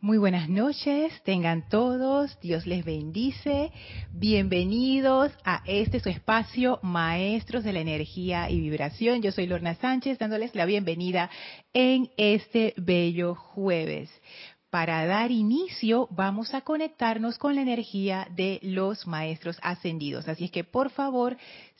Muy buenas noches, tengan todos, Dios les bendice. Bienvenidos a este su espacio, Maestros de la Energía y Vibración. Yo soy Lorna Sánchez, dándoles la bienvenida en este bello jueves. Para dar inicio, vamos a conectarnos con la energía de los Maestros Ascendidos. Así es que, por favor,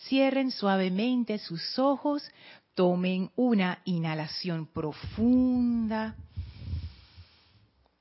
cierren suavemente sus ojos, tomen una inhalación profunda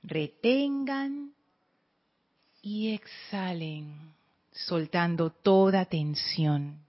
retengan y exhalen, soltando toda tensión.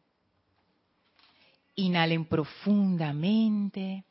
Inhalen profundamente.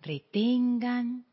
Retengan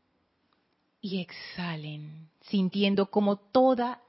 y exhalen, sintiendo como toda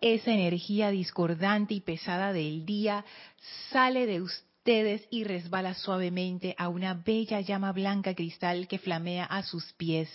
esa energía discordante y pesada del día sale de ustedes y resbala suavemente a una bella llama blanca cristal que flamea a sus pies,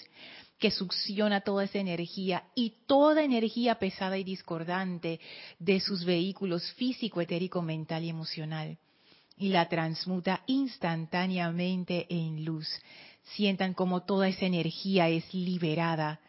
que succiona toda esa energía y toda energía pesada y discordante de sus vehículos físico, etérico, mental y emocional y la transmuta instantáneamente en luz. Sientan como toda esa energía es liberada,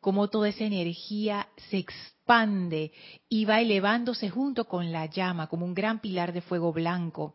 como toda esa energía se expande y va elevándose junto con la llama como un gran pilar de fuego blanco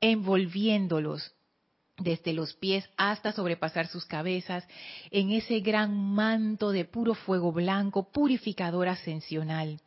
envolviéndolos desde los pies hasta sobrepasar sus cabezas en ese gran manto de puro fuego blanco purificador ascensional.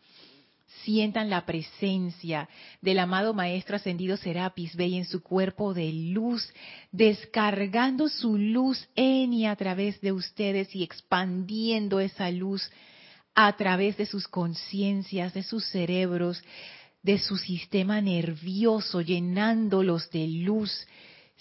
Sientan la presencia del amado Maestro Ascendido Serapis Bey en su cuerpo de luz, descargando su luz en y a través de ustedes y expandiendo esa luz a través de sus conciencias, de sus cerebros, de su sistema nervioso, llenándolos de luz.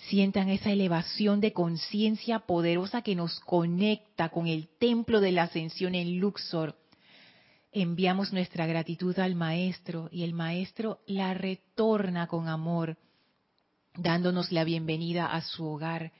Sientan esa elevación de conciencia poderosa que nos conecta con el templo de la ascensión en Luxor. Enviamos nuestra gratitud al Maestro y el Maestro la retorna con amor, dándonos la bienvenida a su hogar.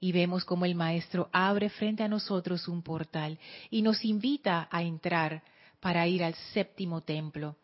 Y vemos como el Maestro abre frente a nosotros un portal y nos invita a entrar para ir al séptimo templo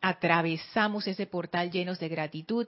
atravesamos ese portal llenos de gratitud,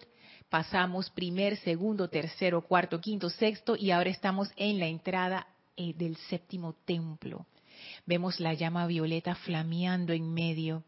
pasamos primer, segundo, tercero, cuarto, quinto, sexto y ahora estamos en la entrada eh, del séptimo templo. Vemos la llama violeta flameando en medio,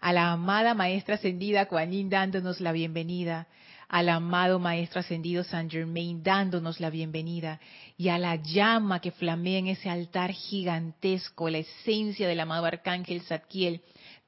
a la amada maestra ascendida Kuan dándonos la bienvenida, al amado maestro ascendido Saint Germain dándonos la bienvenida. Y a la llama que flamea en ese altar gigantesco, la esencia del amado arcángel Zadkiel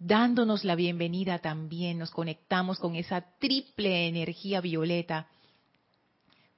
dándonos la bienvenida también, nos conectamos con esa triple energía violeta,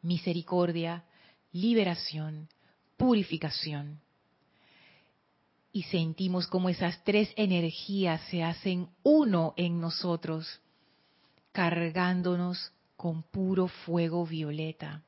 misericordia, liberación, purificación. Y sentimos como esas tres energías se hacen uno en nosotros, cargándonos con puro fuego violeta.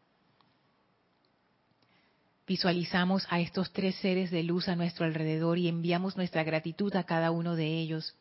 Visualizamos a estos tres seres de luz a nuestro alrededor y enviamos nuestra gratitud a cada uno de ellos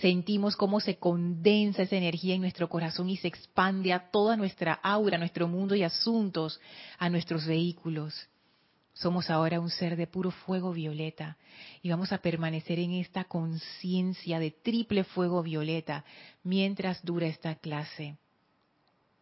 sentimos cómo se condensa esa energía en nuestro corazón y se expande a toda nuestra aura, a nuestro mundo y asuntos, a nuestros vehículos. Somos ahora un ser de puro fuego violeta y vamos a permanecer en esta conciencia de triple fuego violeta mientras dura esta clase.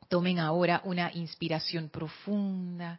Tomen ahora una inspiración profunda.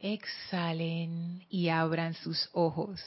Exhalen y abran sus ojos.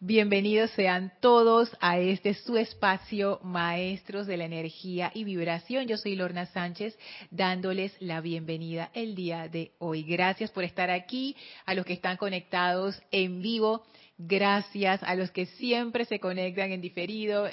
Bienvenidos sean todos a este su espacio, Maestros de la Energía y Vibración. Yo soy Lorna Sánchez, dándoles la bienvenida el día de hoy. Gracias por estar aquí, a los que están conectados en vivo. Gracias a los que siempre se conectan en diferido.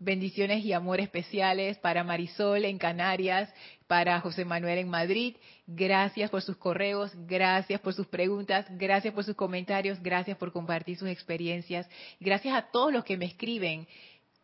Bendiciones y amor especiales para Marisol en Canarias, para José Manuel en Madrid. Gracias por sus correos, gracias por sus preguntas, gracias por sus comentarios, gracias por compartir sus experiencias. Gracias a todos los que me escriben.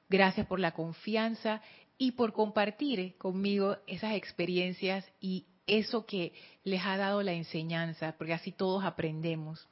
Gracias por la confianza y por compartir conmigo esas experiencias y eso que les ha dado la enseñanza, porque así todos aprendemos.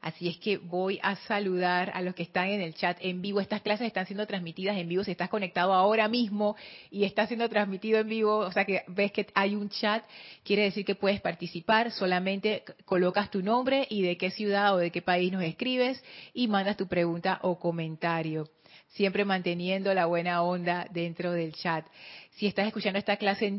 Así es que voy a saludar a los que están en el chat en vivo. Estas clases están siendo transmitidas en vivo. Si estás conectado ahora mismo y está siendo transmitido en vivo, o sea que ves que hay un chat, quiere decir que puedes participar. Solamente colocas tu nombre y de qué ciudad o de qué país nos escribes y mandas tu pregunta o comentario. Siempre manteniendo la buena onda dentro del chat. Si estás escuchando esta clase en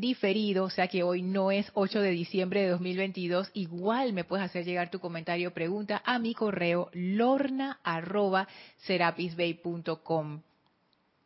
diferido, o sea que hoy no es 8 de diciembre de 2022, igual me puedes hacer llegar tu comentario o pregunta a mi correo lorna.serapisbay.com.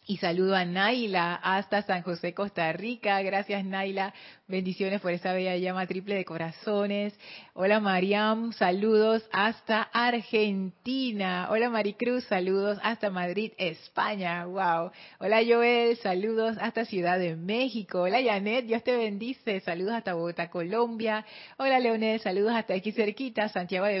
Y saludo a Naila hasta San José, Costa Rica. Gracias, Naila. Bendiciones por esa bella llama triple de corazones. Hola, Mariam. Saludos hasta Argentina. Hola, Maricruz. Saludos hasta Madrid, España. Wow. Hola, Joel. Saludos hasta Ciudad de México. Hola, Janet. Dios te bendice. Saludos hasta Bogotá, Colombia. Hola, Leonel. Saludos hasta aquí cerquita, Santiago de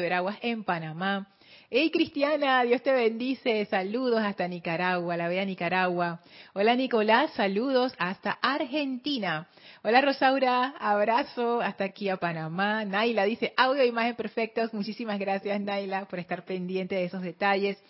Veraguas, en Panamá. Hey Cristiana, Dios te bendice. Saludos hasta Nicaragua, la bella Nicaragua. Hola Nicolás, saludos hasta Argentina. Hola Rosaura, abrazo hasta aquí a Panamá. Naila dice audio imagen perfectos. Muchísimas gracias Naila por estar pendiente de esos detalles.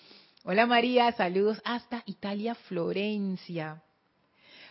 Hola María, saludos hasta Italia, Florencia.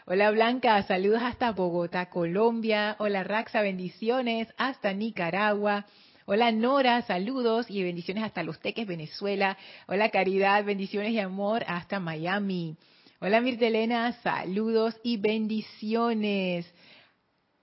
Hola Blanca, saludos hasta Bogotá, Colombia. Hola Raxa, bendiciones hasta Nicaragua. Hola Nora, saludos y bendiciones hasta Los Teques, Venezuela. Hola Caridad, bendiciones y amor hasta Miami. Hola Mirtelena, saludos y bendiciones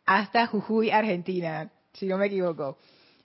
hasta Jujuy, Argentina, si no me equivoco.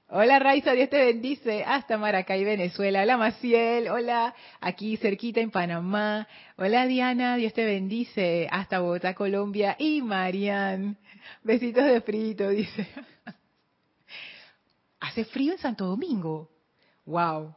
Hola Raiza, Dios te bendice hasta Maracay, Venezuela. Hola Maciel, hola aquí cerquita en Panamá. Hola Diana, Dios te bendice hasta Bogotá, Colombia. Y Marian, besitos de frito, dice. hace frío en Santo Domingo. Wow.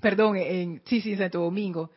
Perdón, en, sí, sí, en Santo Domingo.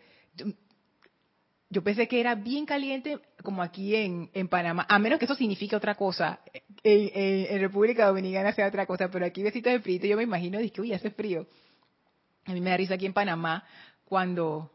Yo, pensé que era bien caliente como aquí en, Panamá, a menos que eso signifique otra cosa. En, República Dominicana sea otra cosa, pero aquí besitos de frío, yo me imagino, que uy, hace frío. A mí me da risa aquí en Panamá cuando,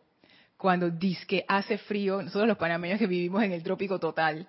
cuando dice que hace frío, nosotros los panameños que vivimos en el trópico total,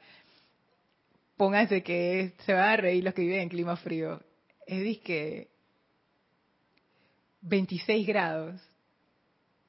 pónganse que se van a reír los que viven en clima frío es que 26 grados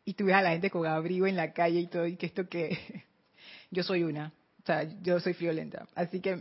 y tú ves a la gente con abrigo en la calle y todo, y que esto que yo soy una, o sea, yo soy friolenta, así que,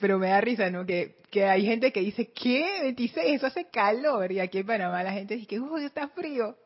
pero me da risa, ¿no? Que, que hay gente que dice, ¿qué? 26, eso hace calor, y aquí en Panamá la gente dice que, uy, está frío,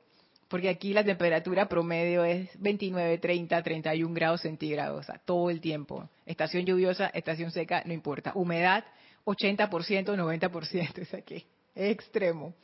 porque aquí la temperatura promedio es 29, 30, 31 grados centígrados, o sea, todo el tiempo. Estación lluviosa, estación seca, no importa. Humedad, 80%, 90%, es aquí, extremo.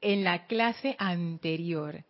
En la clase anterior,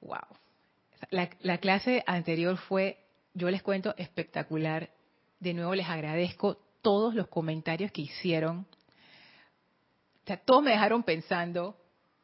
wow, la, la clase anterior fue, yo les cuento, espectacular. De nuevo les agradezco todos los comentarios que hicieron. O sea, todos me dejaron pensando.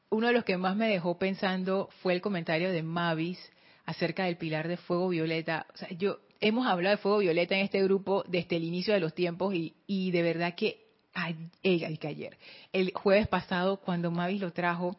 Uno de los que más me dejó pensando fue el comentario de Mavis acerca del pilar de fuego violeta. O sea, yo hemos hablado de fuego violeta en este grupo desde el inicio de los tiempos y, de verdad que ayer, que ayer, el jueves pasado cuando Mavis lo trajo,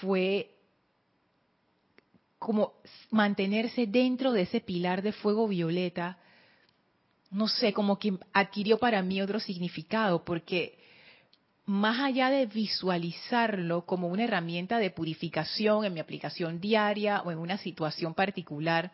fue como mantenerse dentro de ese pilar de fuego violeta, no sé, como que adquirió para mí otro significado, porque más allá de visualizarlo como una herramienta de purificación en mi aplicación diaria o en una situación particular,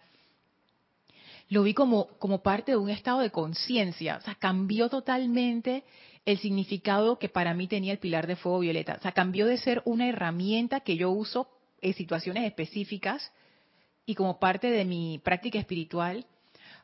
lo vi como, como parte de un estado de conciencia. O sea, cambió totalmente el significado que para mí tenía el pilar de fuego violeta. O sea, cambió de ser una herramienta que yo uso en situaciones específicas y como parte de mi práctica espiritual,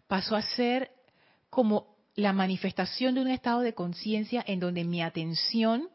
pasó a ser como la manifestación de un estado de conciencia en donde mi atención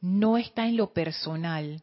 no está en lo personal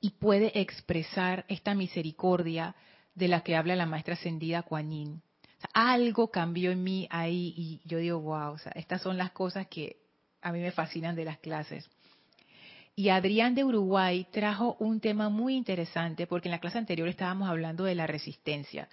y puede expresar esta misericordia, de la que habla la maestra ascendida Kuan algo cambió en mí ahí y yo digo, wow, o sea, estas son las cosas que a mí me fascinan de las clases. Y Adrián de Uruguay trajo un tema muy interesante porque en la clase anterior estábamos hablando de la resistencia,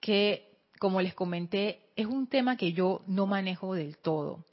que como les comenté, es un tema que yo no manejo del todo.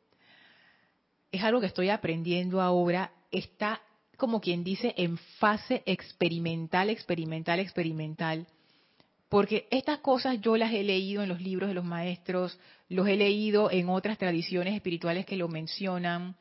Es algo que estoy aprendiendo ahora, está como quien dice en fase experimental, experimental, experimental porque estas cosas yo las he leído en los libros de los maestros, los he leído en otras tradiciones espirituales que lo mencionan,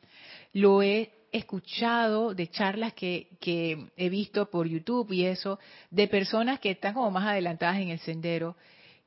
lo he escuchado de charlas que, que, he visto por YouTube y eso, de personas que están como más adelantadas en el sendero,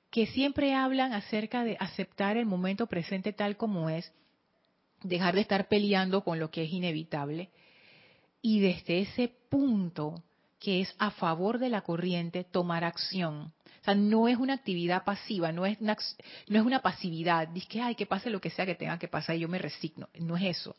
que siempre hablan acerca de aceptar el momento presente tal como es, dejar de estar peleando con lo que es inevitable. Y desde ese punto que es a favor de la corriente tomar acción. O sea, no es una actividad pasiva, no es una, no es una pasividad. Dice que, ay, que pase lo que sea que tenga que pasar y yo me resigno. No es eso.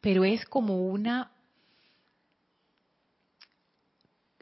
Pero es como una...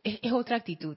es otra actitud.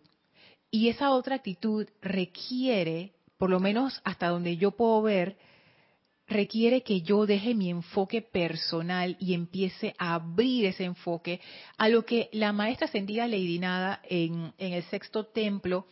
Y esa otra actitud requiere, por lo menos hasta donde yo puedo ver, requiere que yo deje mi enfoque personal y empiece a abrir ese enfoque a lo que la maestra ascendida Lady Nada en, en el sexto templo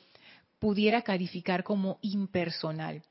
pudiera calificar como impersonal.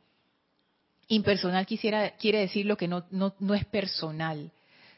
Impersonal quisiera, quiere decir lo que no, no, no es personal,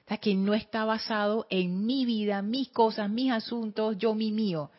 o sea, que no está basado en mi vida, mis cosas, mis asuntos, yo, mi mío,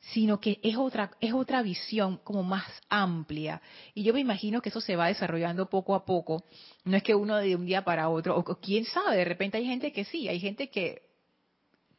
sino que es otra, es otra visión como más amplia. Y yo me imagino que eso se va desarrollando poco a poco. No es que uno de un día para otro, o quién sabe, de repente hay gente que sí, hay gente que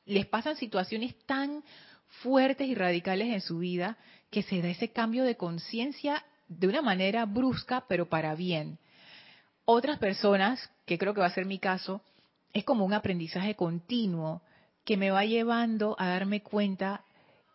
les pasan situaciones tan fuertes y radicales en su vida que se da ese cambio de conciencia de una manera brusca, pero para bien. Otras personas, que creo que va a ser mi caso, es como un aprendizaje continuo que me va llevando a darme cuenta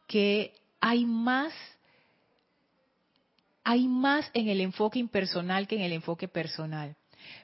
que hay más hay más en el enfoque impersonal que en el enfoque personal.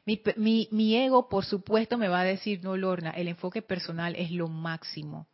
Mi, mi, ego, por supuesto, me va a decir, no, Lorna, el enfoque personal es lo máximo.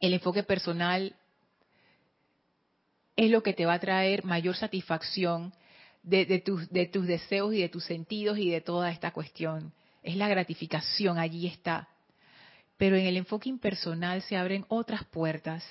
El enfoque personal es lo que te va a traer mayor satisfacción de, de, tus, de tus deseos y de tus sentidos y de toda esta cuestión. Es la gratificación, allí está. Pero en el enfoque impersonal se abren otras puertas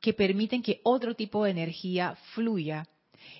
que permiten que otro tipo de energía fluya.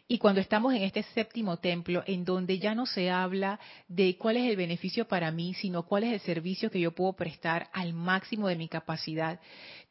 Y cuando estamos en este séptimo templo, en donde ya no se habla de cuál es el beneficio para mí, sino cuál es el servicio que yo puedo prestar al máximo de mi capacidad,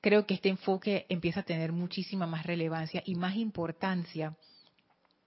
creo que este enfoque empieza a tener muchísima más relevancia y más importancia.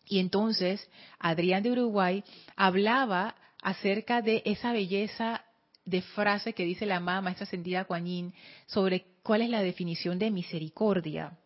Y entonces, Adrián de Uruguay hablaba acerca de esa belleza de frase que dice la amada maestra ascendida Kuan sobre cuál es la definición de misericordia,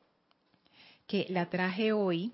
que la traje hoy.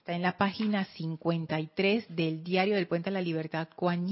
Está en la página 53 del Diario del Puente de la Libertad Kuan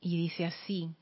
y dice así: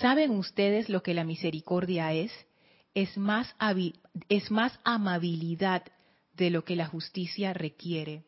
¿Saben ustedes lo que la misericordia es? Es más, amabilidad de lo que la justicia requiere.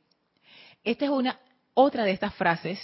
Esta es una otra de estas frases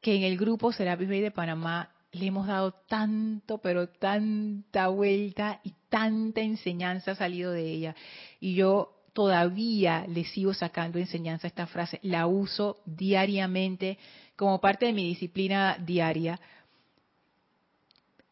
que en el grupo Serapis Bay de Panamá le hemos dado tanto, pero tanta vuelta y tanta enseñanza ha salido de ella. Y yo todavía le sigo sacando enseñanza a esta frase, la uso diariamente como parte de mi disciplina diaria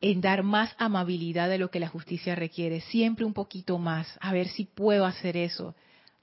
en dar más amabilidad de lo que la justicia requiere, siempre un poquito más, a ver si puedo hacer eso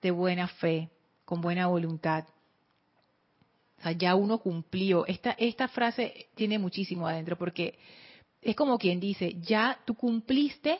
de buena fe, con buena voluntad. O sea, ya uno cumplió. Esta, frase tiene muchísimo adentro porque es como quien dice, ya tú cumpliste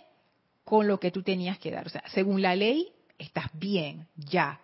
con lo que tú tenías que dar. O sea, según la ley, estás bien, ya.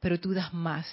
Pero tú das más.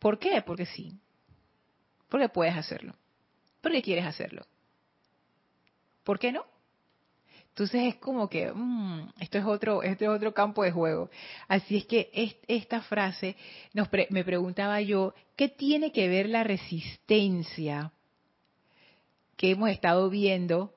¿Por qué? Porque sí. Porque puedes hacerlo. Porque quieres hacerlo. ¿Por qué no? Entonces es como que mmm, esto es otro, este es otro campo de juego. Así es que esta frase me preguntaba yo, ¿qué tiene que ver la resistencia que hemos estado viendo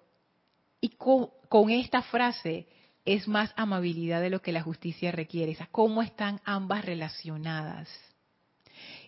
y con, con esta frase? Es más amabilidad de lo que la justicia requiere. Sea, ¿Cómo están ambas relacionadas?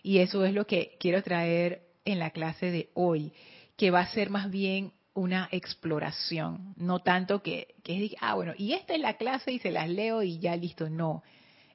Y eso es lo que quiero traer en la clase de hoy, que va a ser más bien una exploración, no tanto que, que es, ah, bueno, y esta es la clase y se las leo y ya listo, no.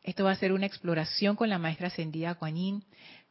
Esto va a ser una exploración con la maestra ascendida Kuan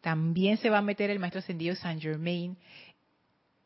también se va a meter el maestro ascendido Saint Germain,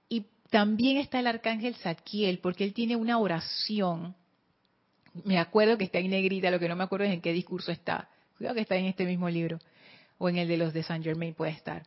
y también está el arcángel Zadkiel, porque él tiene una oración, me acuerdo que está en negrita, lo que no me acuerdo es en qué discurso está, cuidado que está en este mismo libro, o en el de los de Saint Germain puede estar,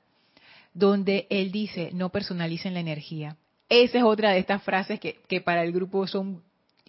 donde él dice, no personalicen la energía, esa es otra de estas frases que, para el grupo son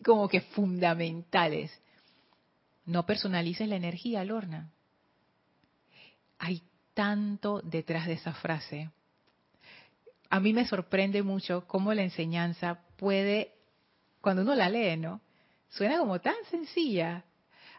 como que fundamentales. No personalices la energía, Lorna. Hay tanto detrás de esa frase. A mí me sorprende mucho cómo la enseñanza puede, cuando uno la lee, ¿no? Suena como tan sencilla,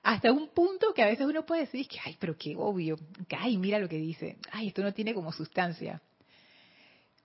hasta un punto que a veces uno puede decir que, ay, pero qué obvio, ay, mira lo que dice, ay, esto no tiene como sustancia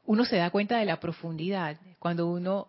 uno se da cuenta de la profundidad cuando uno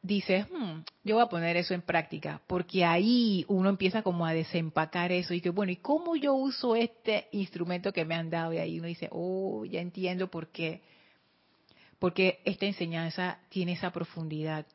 dices, hmm, yo voy a poner eso en práctica, porque ahí uno empieza como a desempacar eso y que, bueno, ¿y cómo yo uso este instrumento que me han dado? Y ahí uno dice, oh, ya entiendo por qué, porque esta enseñanza tiene esa profundidad.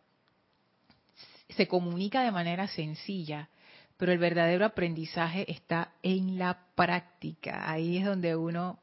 Se comunica de manera sencilla, pero el verdadero aprendizaje está en la práctica. Ahí es donde uno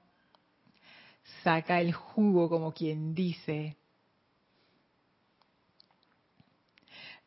saca el jugo, como quien dice.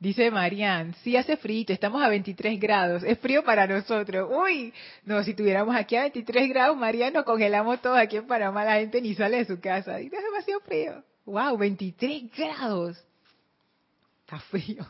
Dice Marian, sí hace frío, estamos a 23 grados, es frío para nosotros. Uy, no, si tuviéramos aquí a 23 grados, Marian, nos congelamos todos aquí en Panamá, la gente ni sale de su casa. Y es demasiado frío. Wow, 23 grados. Está frío.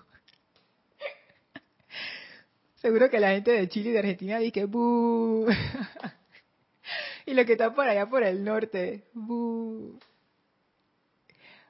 Seguro que la gente de Chile y de Argentina dice, ¡buh! y lo que está por allá por el norte, ¡buh!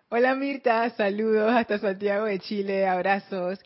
Hola Mirta, saludos hasta Santiago de Chile, abrazos.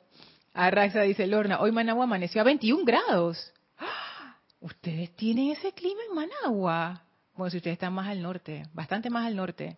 Arraxa dice Lorna, hoy Managua amaneció a 21 grados. Ustedes tienen ese clima en Managua. Bueno, si ustedes están más al norte, bastante más al norte.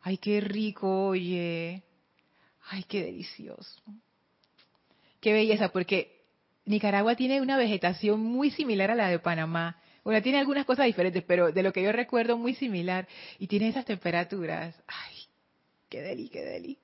Ay, qué rico, oye. Ay, qué delicioso. Qué belleza, porque Nicaragua tiene una vegetación muy similar a la de Panamá. Tiene algunas cosas diferentes, pero de lo que yo recuerdo muy similar. Y tiene esas temperaturas. Ay, Qué deli, qué deli.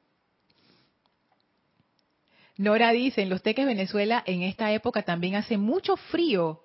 Nora dice, en los teques Venezuela en esta época también hace mucho frío.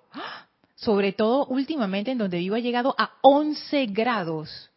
Sobre todo últimamente en donde vivo ha llegado a 11 grados.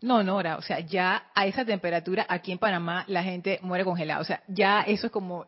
No, Nora, o sea, ya a esa temperatura aquí en Panamá la gente muere congelada. O sea, ya eso es como,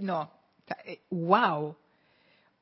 no, wow.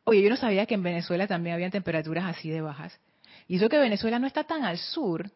Oye, yo no sabía que en Venezuela también habían temperaturas así de bajas. Y eso que Venezuela no está tan al sur.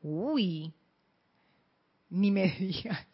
Uy, ni me digas,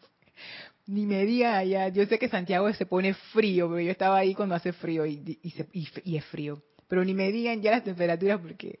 ni me digas allá. Yo sé que Santiago se pone frío, pero yo estaba ahí cuando hace frío y, y, es frío. Pero ni me digan ya las temperaturas porque,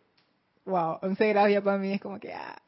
wow, 11 grados ya para mí es como que, ah.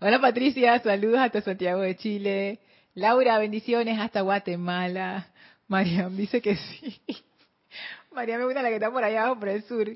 Hola Patricia, saludos hasta Santiago de Chile. Laura, bendiciones hasta Guatemala. Mariam dice que sí. Mariam me gusta la que está por allá abajo, por el sur,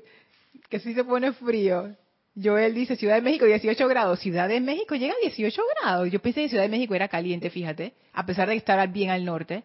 que sí se pone frío. Joel dice Ciudad de México 18 grados. Ciudad de México llega a 18 grados. Yo pensé que Ciudad de México era caliente, fíjate, a pesar de estar bien al norte.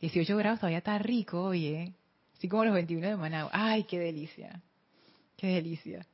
18 grados todavía está rico, oye. Así como los 21 de Managua. Ay, qué delicia. Qué delicia.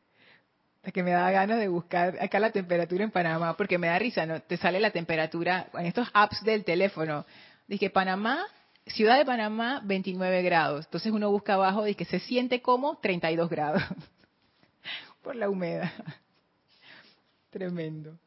Es que me da ganas de buscar acá la temperatura en Panamá, porque me da risa, ¿no? Te sale la temperatura en estos apps del teléfono. Dice Panamá, Ciudad de Panamá, 29 grados. Entonces uno busca abajo, dice que se siente como 32 grados. por la humedad. Tremendo.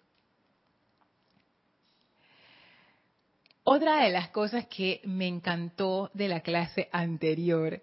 Otra de las cosas que me encantó de la clase anterior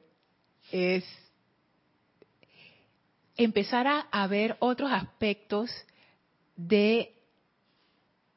es empezar a, ver otros aspectos de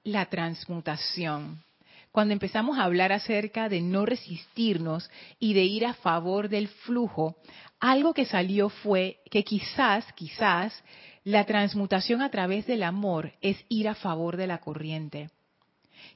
la transmutación. Cuando empezamos a hablar acerca de no resistirnos y de ir a favor del flujo, algo que salió fue que quizás, quizás, la transmutación a través del amor es ir a favor de la corriente.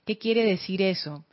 ¿Qué quiere decir eso?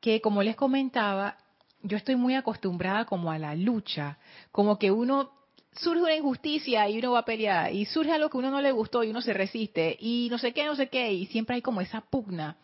Que como les comentaba, yo estoy muy acostumbrada como a la lucha, como que uno surge una injusticia y uno va a pelear, y surge algo que uno no le gustó y uno se resiste, y no sé qué, no sé qué, y siempre hay como esa pugna.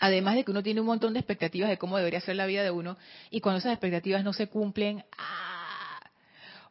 Además de que uno tiene un montón de expectativas de cómo debería ser la vida de uno, y cuando esas expectativas no se cumplen, ¡ah!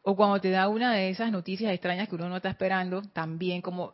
O cuando te da una de esas noticias extrañas que uno no está esperando, también como,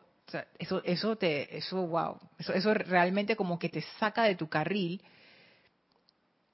eso, eso te, eso, wow, eso, eso realmente como que te saca de tu carril.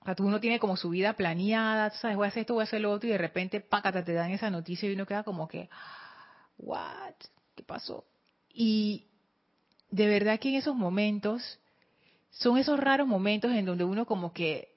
O sea, tú uno tiene como su vida planeada, sabes, voy a hacer esto, voy a hacer lo otro, y de repente, pácata, te dan esa noticia y uno queda como que, what, ¿qué pasó? Y de verdad que en esos momentos, son esos raros momentos en donde uno como que,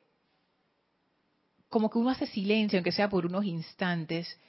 como que uno hace silencio, aunque sea por unos instantes,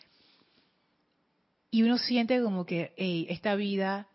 y uno siente como que, hey, esta vida,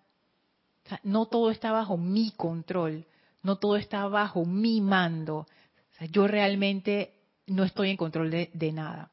no todo está bajo mi control, no todo está bajo mi mando. yo realmente no estoy en control de, de nada.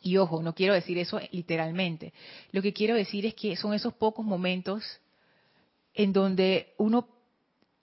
Y ojo, no quiero decir eso literalmente. Lo que quiero decir es que son esos pocos momentos en donde uno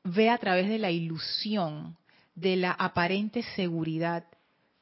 ve a través de la ilusión, de la aparente seguridad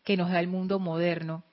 que nos da el mundo moderno,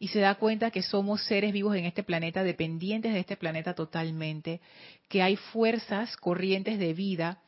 y se da cuenta que somos seres vivos en este planeta, dependientes de este planeta totalmente, que hay fuerzas, corrientes de vida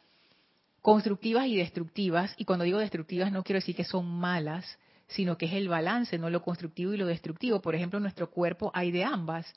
constructivas y destructivas, y cuando digo destructivas no quiero decir que son malas, sino que es el balance, no lo constructivo y lo destructivo. Por ejemplo, en nuestro cuerpo hay de ambas.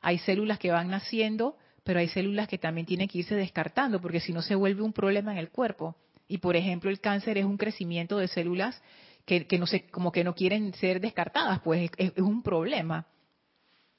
Hay células que van naciendo, pero hay células que también tienen que irse descartando, porque si no se vuelve un problema en el cuerpo. Y por ejemplo, el cáncer es un crecimiento de células que, no se, como que no quieren ser descartadas, pues es, es un problema.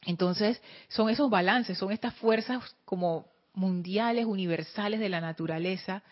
Entonces, son esos balances, son estas fuerzas como mundiales, universales de la naturaleza,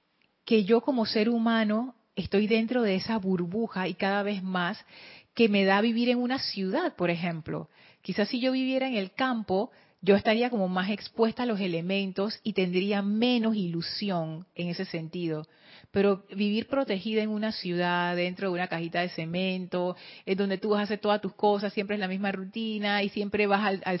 que yo como ser humano estoy dentro de esa burbuja y cada vez más que me da vivir en una ciudad, por ejemplo. Quizás si yo viviera en el campo, yo estaría como más expuesta a los elementos y tendría menos ilusión en ese sentido. Pero vivir protegida en una ciudad, dentro de una cajita de cemento, en donde tú vas a hacer todas tus cosas, siempre es la misma rutina y siempre vas al,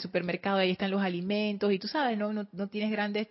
supermercado, ahí están los alimentos y tú sabes, no, no, tienes grandes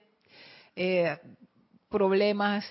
eh, problemas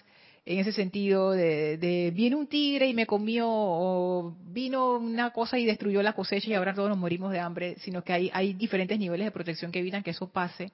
en ese sentido de, de, viene un tigre y me comió, o vino una cosa y destruyó la cosecha y ahora todos nos morimos de hambre, sino que hay, diferentes niveles de protección que evitan que eso pase.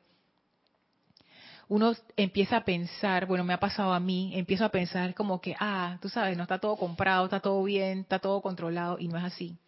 Uno empieza a pensar, bueno, me ha pasado a mí, empiezo a pensar como que, ah, tú sabes, no está todo comprado, está todo bien, está todo controlado, y no es así.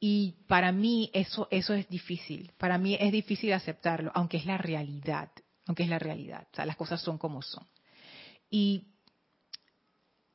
Y para mí eso, eso es difícil, para mí es difícil aceptarlo, aunque es la realidad, aunque es la realidad, o sea, las cosas son como son. Y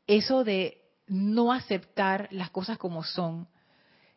eso de no aceptar las cosas como son,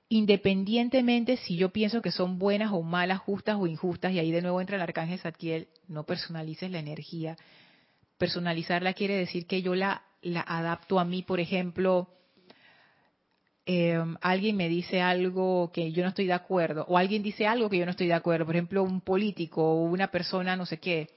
independientemente si yo pienso que son buenas o malas, justas o injustas, y ahí de nuevo entra el arcángel Satiel, no personalices la energía. Personalizarla quiere decir que yo la, la adapto a mí, por ejemplo, eh, alguien me dice algo que yo no estoy de acuerdo, o alguien dice algo que yo no estoy de acuerdo, por ejemplo, un político o una persona, no sé qué,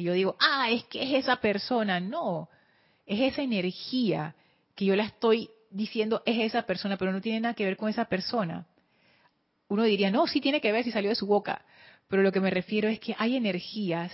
y yo digo, ah, es que es esa persona. No, es esa energía que yo la estoy diciendo es esa persona, pero no tiene nada que ver con esa persona. Uno diría, no, sí tiene que ver si salió de su boca. Pero lo que me refiero es que hay energías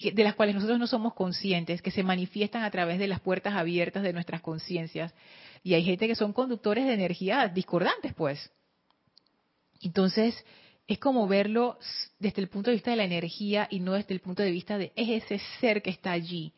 de las cuales nosotros no somos conscientes, que se manifiestan a través de las puertas abiertas de nuestras conciencias. Y hay gente que son conductores de energía discordantes, pues. Entonces, es como verlo desde el punto de vista de la energía y no desde el punto de vista de es ese ser que está allí.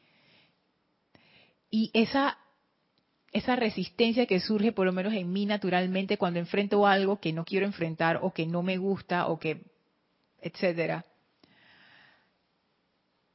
Y esa, esa resistencia que surge, por lo menos en mí naturalmente, cuando enfrento algo que no quiero enfrentar o que no me gusta o que, etcétera,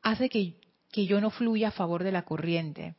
hace que, que yo no fluya a favor de la corriente.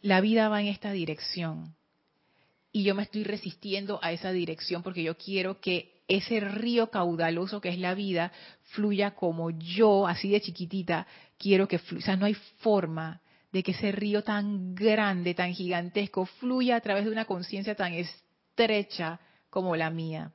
La vida va en esta dirección y yo me estoy resistiendo a esa dirección porque yo quiero que ese río caudaloso que es la vida fluya como yo, así de chiquitita, quiero que fluya. O sea, no hay forma de que ese río tan grande, tan gigantesco, fluya a través de una conciencia tan estrecha como la mía.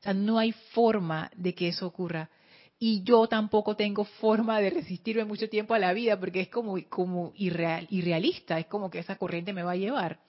O sea, no hay forma de que eso ocurra. Y yo tampoco tengo forma de resistirme mucho tiempo a la vida porque es como, como irreal, irrealista, es como que esa corriente me va a llevar.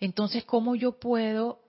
Entonces, ¿cómo yo puedo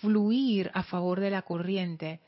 fluir a favor de la corriente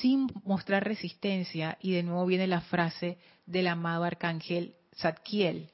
sin mostrar resistencia. Y de nuevo viene la frase del amado arcángel Zadkiel.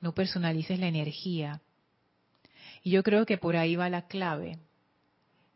No personalices la energía. Y yo creo que por ahí va la clave.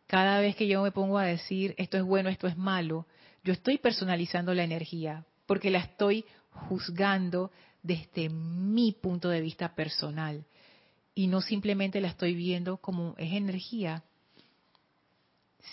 Cada vez que yo me pongo a decir esto es bueno, esto es malo, yo estoy personalizando la energía porque la estoy juzgando desde mi punto de vista personal y no simplemente la estoy viendo como es energía,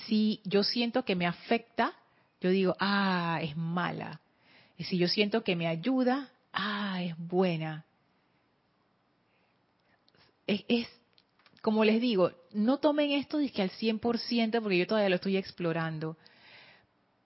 si yo siento que me afecta, yo digo, ah, es mala. Y si yo siento que me ayuda, ah, es buena. Es, como les digo, no tomen esto que al 100% porque yo todavía lo estoy explorando.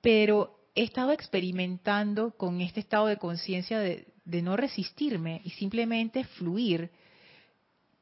Pero he estado experimentando con este estado de conciencia de no resistirme y simplemente fluir,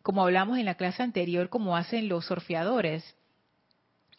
como hablamos en la clase anterior, como hacen los surfeadores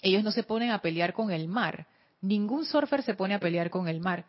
ellos no se ponen a pelear con el mar. Ningún surfer se pone a pelear con el mar.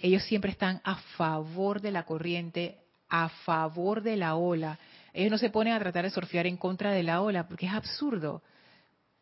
Ellos siempre están a favor de la corriente, a favor de la ola. Ellos no se ponen a tratar de surfear en contra de la ola, porque es absurdo.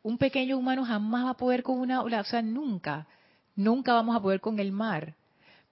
Un pequeño humano jamás va a poder con una ola, o sea, nunca, nunca vamos a poder con el mar.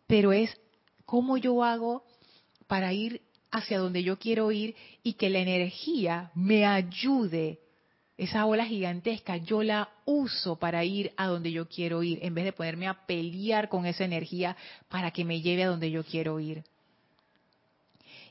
Pero es cómo yo hago para ir hacia donde yo quiero ir y que la energía me ayude esa ola gigantesca, yo la uso para ir a donde yo quiero ir, en vez de ponerme a pelear con esa energía para que me lleve a donde yo quiero ir.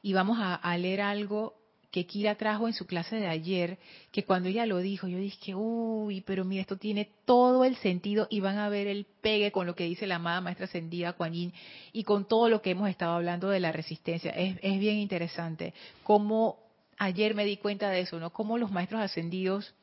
Y vamos a, leer algo que Kira trajo en su clase de ayer, que cuando ella lo dijo, yo dije, uy, pero mira, esto tiene todo el sentido y van a ver el pegue con lo que dice la amada maestra ascendida Kuan y con todo lo que hemos estado hablando de la resistencia. Es, es bien interesante cómo ayer me di cuenta de eso, ¿no? Cómo los maestros ascendidos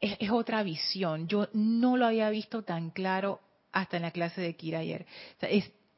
es, otra visión. Yo no lo había visto tan claro hasta en la clase de Kira ayer.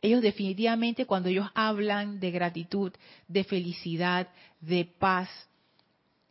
Ellos definitivamente cuando ellos hablan de gratitud, de felicidad, de paz,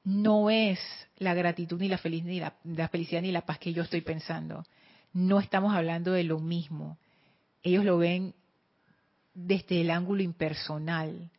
no es la gratitud ni la, ni la felicidad ni la paz que yo estoy pensando. No estamos hablando de lo mismo. Ellos lo ven desde el ángulo impersonal,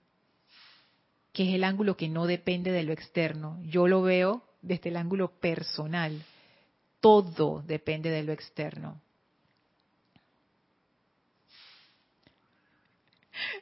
que es el ángulo que no depende de lo externo. Yo lo veo desde el ángulo personal. Todo depende de lo externo.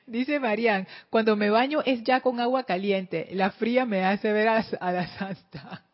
Dice Marian, cuando me baño es ya con agua caliente, la fría me hace ver a, la santa.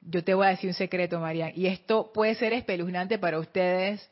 Yo te voy a decir un secreto, Marian, y esto puede ser espeluznante para ustedes,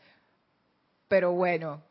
pero bueno,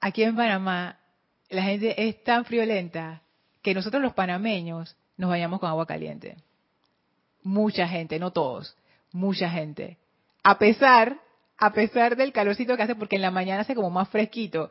aquí en Panamá la gente es tan friolenta que nosotros los panameños nos bañamos con agua caliente. Mucha gente, no todos, mucha gente. A pesar, a pesar del calorcito que hace, porque en la mañana hace como más fresquito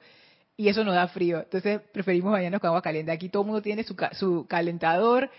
y eso no da frío. Entonces preferimos bañarnos con agua caliente. Aquí todo el mundo tiene su, su calentador.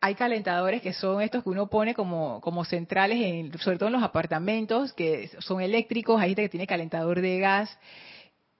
Hay calentadores que son estos que uno pone como, como centrales, en, sobre todo en los apartamentos, que son eléctricos. Hay gente que tiene calentador de gas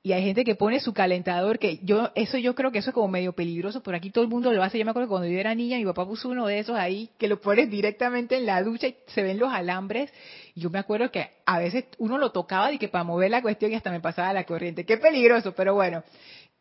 y hay gente que pone su calentador, que yo, eso yo creo que eso es como medio peligroso, por aquí todo el mundo lo hace. Yo me acuerdo que cuando yo era niña, mi papá puso uno de esos ahí, que lo pones directamente en la ducha y se ven los alambres. Y yo me acuerdo que a veces uno lo tocaba y que para mover la cuestión y hasta me pasaba la corriente. Qué peligroso, pero bueno.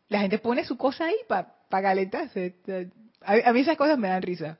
La gente pone su cosa ahí para calentarse. A, mí esas cosas me dan risa.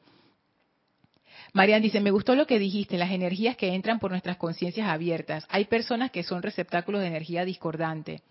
Marian dice, me gustó lo que dijiste, las energías que entran por nuestras conciencias abiertas. Hay personas que son receptáculos de energía discordante.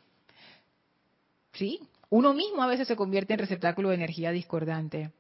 ¿Sí? Uno mismo a veces se convierte en receptáculo de energía discordante.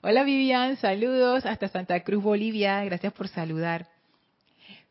Hola Vivian, saludos hasta Santa Cruz, Bolivia. Gracias por saludar.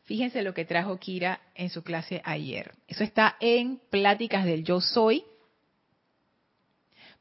Fíjense lo que trajo Kira en su clase ayer. Eso está en Pláticas del Yo Soy,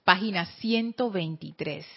página 123.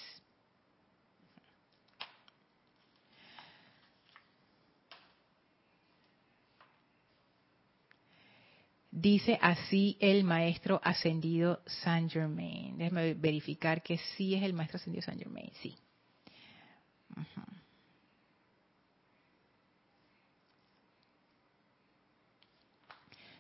Dice así el maestro ascendido Saint Germain. Déjeme verificar que sí es el maestro ascendido Saint Germain, sí.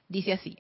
Dice así,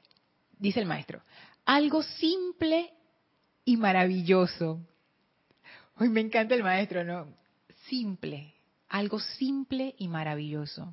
dice el maestro, algo simple y maravilloso. Hoy me encanta el maestro, ¿no? Simple, algo simple y maravilloso.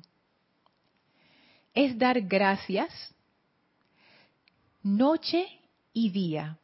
Es dar gracias noche y día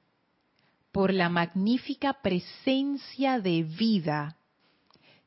por la magnífica presencia de vida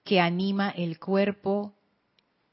que anima el cuerpo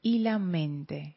y la mente.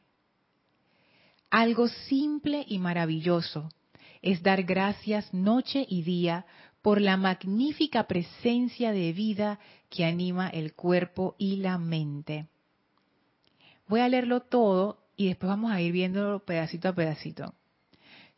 Algo simple y maravilloso es dar gracias noche y día por la magnífica presencia de vida que anima el cuerpo y la mente. Voy a leerlo todo y después vamos a ir viéndolo pedacito a pedacito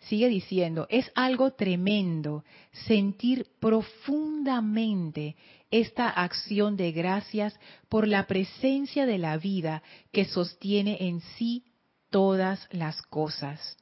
sigue diciendo, es algo tremendo sentir profundamente esta acción de gracias por la presencia de la vida que sostiene en sí todas las cosas.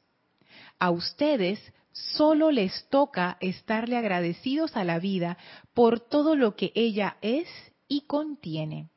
A ustedes solo les toca estarle agradecidos a la vida por todo lo que ella es y contiene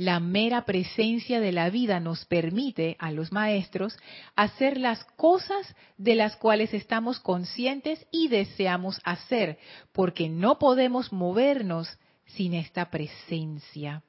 la mera presencia de la vida nos permite a los maestros hacer las cosas de las cuales estamos conscientes y deseamos hacer, porque no podemos movernos sin esta presencia.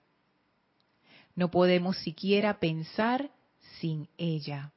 No podemos siquiera pensar sin ella.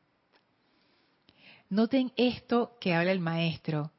Noten esto que habla el maestro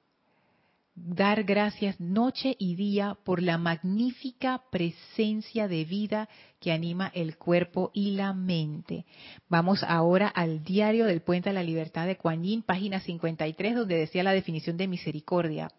dar gracias noche y día por la magnífica presencia de vida que anima el cuerpo y la mente. Vamos ahora al diario del Puente a la Libertad de Kuan página 53, donde decía la definición de misericordia.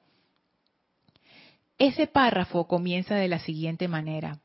Ese párrafo comienza de la siguiente manera.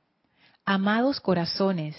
Amados corazones,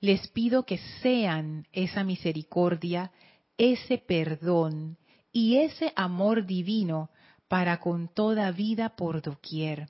les pido que sean esa misericordia, ese perdón y ese amor divino para con toda vida por doquier.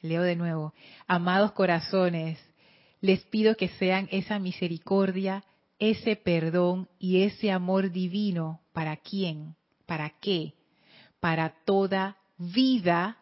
Leo de nuevo, amados corazones, les pido que sean esa misericordia, ese perdón y ese amor divino para quién, para qué, para toda vida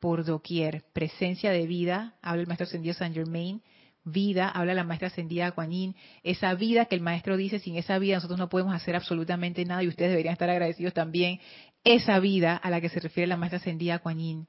por doquier. Presencia de vida, habla el maestro ascendido San Germain, vida, habla la maestra ascendida Kuan Yin, esa vida que el maestro dice, sin esa vida nosotros no podemos hacer absolutamente nada y ustedes deberían estar agradecidos también, esa vida a la que se refiere la maestra ascendida Kuan Yin.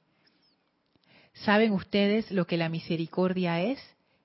¿Saben ustedes lo que la misericordia es?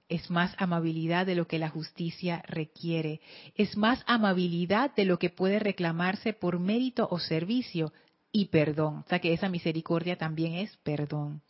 Es más amabilidad de lo que la justicia requiere. Es más amabilidad de lo que puede reclamarse por mérito o servicio y perdón. O sea que esa misericordia también es perdón.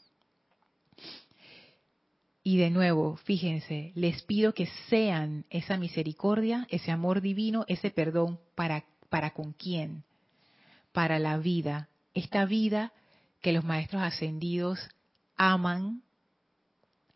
Y de nuevo, fíjense, les pido que sean esa misericordia, ese amor divino, ese perdón para, para con quién? Para la vida. Esta vida que los maestros ascendidos aman,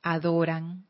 adoran,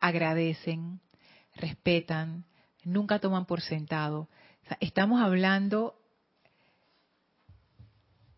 agradecen, respetan, nunca toman por sentado. estamos hablando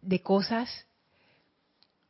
de cosas,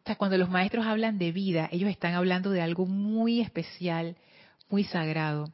o cuando los maestros hablan de vida, ellos están hablando de algo muy especial, muy sagrado.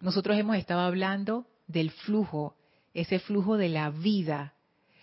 Nosotros hemos estado hablando del flujo, ese flujo de la vida.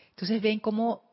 Entonces ven cómo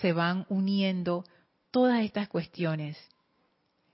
se van uniendo todas estas cuestiones.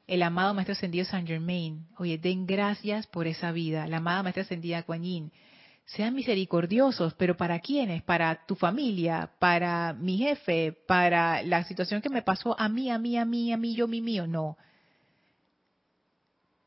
El amado Maestro Ascendido San Germain, oye, den gracias por esa vida. La amada Maestra Ascendida Kuan sean misericordiosos, pero ¿para quiénes? Para tu familia, para mi jefe, para la situación que me pasó a mí, a mí, a mí, a mí, yo, mi mío. No.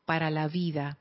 Para la vida.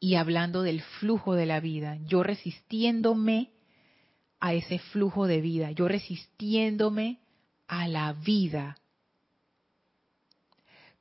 Y hablando del flujo de la vida, yo resistiéndome a ese flujo de vida, yo resistiéndome a la vida.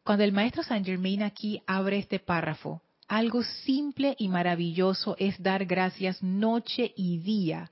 Cuando el maestro Saint Germain aquí abre este párrafo, algo simple y maravilloso es dar gracias noche y día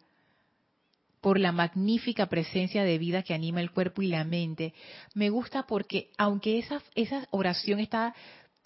por la magnífica presencia de vida que anima el cuerpo y la mente. Me gusta porque aunque esa, esa oración está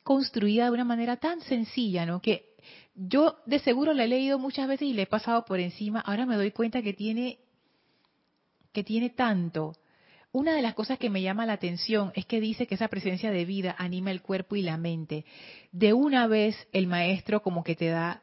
construida de una manera tan sencilla, ¿no? Que yo de seguro la he leído muchas veces y le he pasado por encima, ahora me doy cuenta que tiene que tiene tanto. Una de las cosas que me llama la atención es que dice que esa presencia de vida anima el cuerpo y la mente. De una vez el maestro como que te da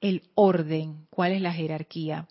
el orden, cuál es la jerarquía.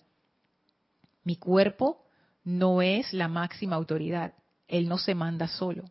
Mi cuerpo no es la máxima autoridad, él no se manda solo,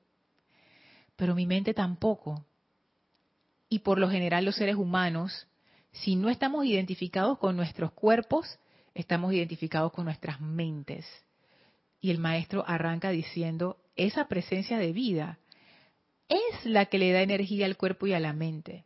pero mi mente tampoco. Y por lo general los seres humanos, si no estamos identificados con nuestros cuerpos, estamos identificados con nuestras mentes. Y el maestro arranca diciendo, esa presencia de vida es la que le da energía al cuerpo y a la mente.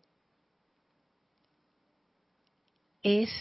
Es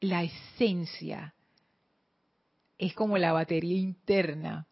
la esencia, es como la batería interna,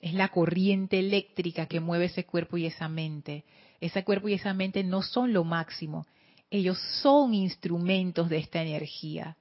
es la corriente eléctrica que mueve ese cuerpo y esa mente. Ese cuerpo y esa mente no son lo máximo, ellos son instrumentos de esta energía.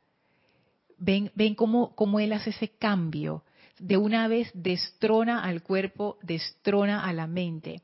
Ven, ven cómo, cómo él hace ese cambio de una vez destrona al cuerpo, destrona a la mente.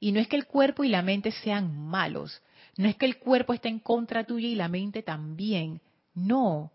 Y no es que el cuerpo y la mente sean malos, no es que el cuerpo esté en contra tuya y la mente también, no.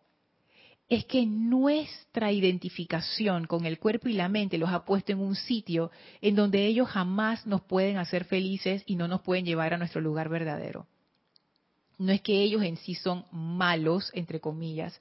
Es que nuestra identificación con el cuerpo y la mente los ha puesto en un sitio en donde ellos jamás nos pueden hacer felices y no nos pueden llevar a nuestro lugar verdadero. No es que ellos en sí son malos, entre comillas,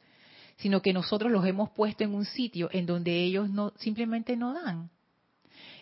sino que nosotros los hemos puesto en un sitio en donde ellos no simplemente no dan.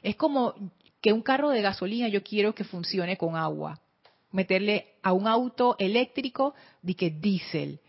Es como que un carro de gasolina yo quiero que funcione con agua. Meterle a un auto eléctrico de que diésel.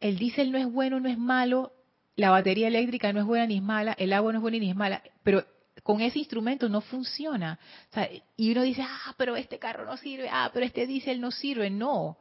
El diésel no es bueno, no es malo, la batería eléctrica no es buena ni es mala, el agua no es buena ni es mala, pero con ese instrumento no funciona. y uno dice, ah, pero este carro no sirve, ah, pero este diésel no sirve. No,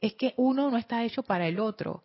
es que uno no está hecho para el otro.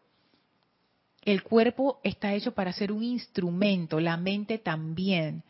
El cuerpo está hecho para ser un instrumento, la mente también.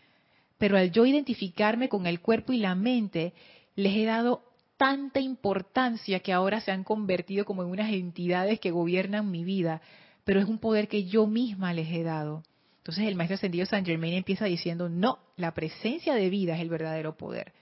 Pero al yo identificarme con el cuerpo y la mente, les he dado tanta importancia que ahora se han convertido como en unas entidades que gobiernan mi vida, pero es un poder que yo misma les he dado. Entonces el maestro ascendido San Germain empieza diciendo, no, la presencia de vida es el verdadero poder.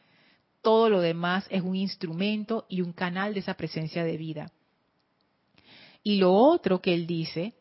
Todo lo demás es un instrumento y un canal de esa presencia de vida. Y lo otro que él dice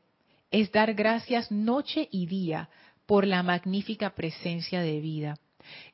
es dar gracias noche y día por la magnífica presencia de vida.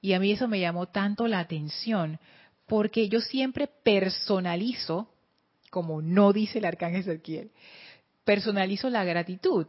Y a mí eso me llamó tanto la atención, porque yo siempre personalizo, como no dice el arcángel Ezequiel, personalizo la gratitud.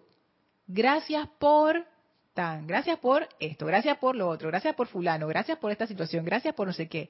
Gracias por tan, gracias por esto, gracias por lo otro, gracias por fulano, gracias por esta situación, gracias por no sé qué.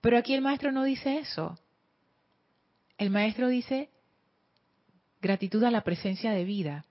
Pero aquí el maestro no dice eso. El maestro dice gratitud a la presencia de vida.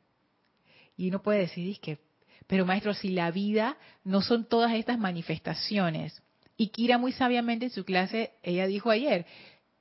Y uno puede decir, que, pero maestro, si la vida no son todas estas manifestaciones. Y Kira muy sabiamente en su clase, ella dijo ayer,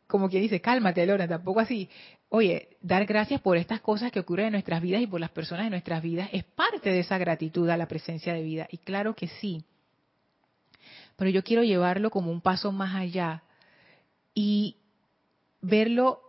como quien dice, cálmate, Lorna, tampoco así. Oye, dar gracias por estas cosas que ocurren en nuestras vidas y por las personas en nuestras vidas es parte de esa gratitud a la presencia de vida. Y claro que sí. Pero yo quiero llevarlo como un paso más allá y verlo,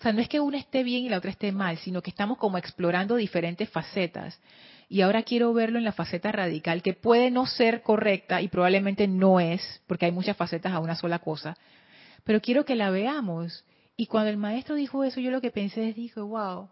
o sea, no es que una esté bien y la otra esté mal, sino que estamos como explorando diferentes facetas. Y ahora quiero verlo en la faceta radical, que puede no ser correcta y probablemente no es, porque hay muchas facetas a una sola cosa, pero quiero que la veamos. Y cuando el maestro dijo eso, yo lo que pensé es, dije, wow,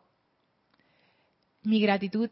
mi gratitud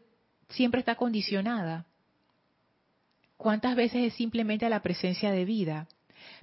siempre está condicionada. ¿Cuántas veces es simplemente a la presencia de vida?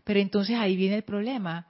Pero entonces ahí viene el problema.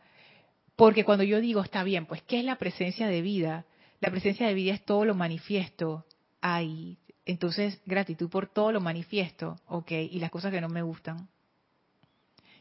Porque cuando yo digo, está bien, pues, ¿qué es la presencia de vida? La presencia de vida es todo lo manifiesto. Ahí. Entonces, gratitud por todo lo manifiesto. Ok. Y las cosas que no me gustan.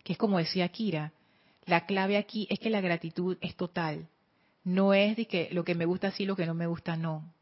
Que es como decía Kira. La clave aquí es que la gratitud es total. No es de que lo que me gusta sí, lo que no me gusta no.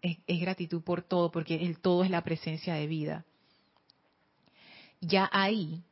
Es, es gratitud por todo, porque el todo es la presencia de vida. Ya ahí,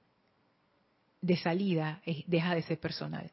de salida, deja de ser personal.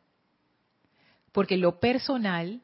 Porque lo personal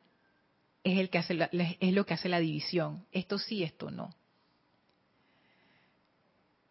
es, el que hace es lo que hace la división. Esto sí, esto no.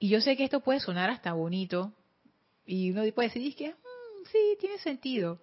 Y yo sé que esto puede sonar hasta bonito. Y uno puede decir, que sí, tiene sentido.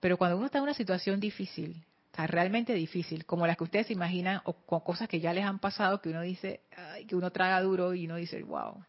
Pero cuando uno está en una situación difícil, está realmente difícil, como las que ustedes se imaginan, o con cosas que ya les han pasado, que uno dice, ay, que uno traga duro y uno dice, wow.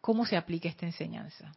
¿Cómo se aplica esta enseñanza?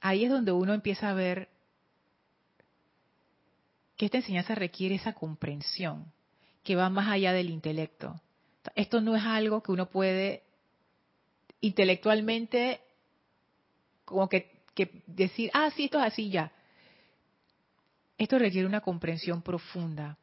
Ahí es donde uno empieza a ver que esta enseñanza requiere esa comprensión, que va más allá del intelecto. Esto no es algo que uno puede intelectualmente como que, decir, ah, sí, esto es así ya. Esto requiere una comprensión profunda.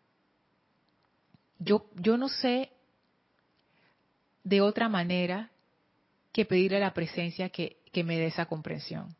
Yo, yo no sé de otra manera que pedirle a la presencia que, me dé esa comprensión.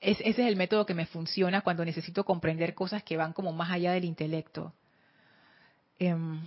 Ese es el método que me funciona cuando necesito comprender cosas que van como más allá del intelecto. Em,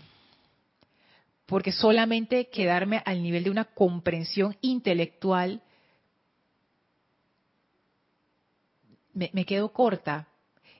porque solamente quedarme al nivel de una comprensión intelectual me, quedo corta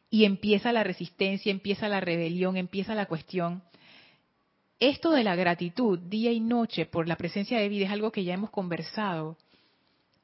y empieza la resistencia, empieza la rebelión, empieza la cuestión. Esto de la gratitud día y noche por la presencia de vida es algo que ya hemos conversado.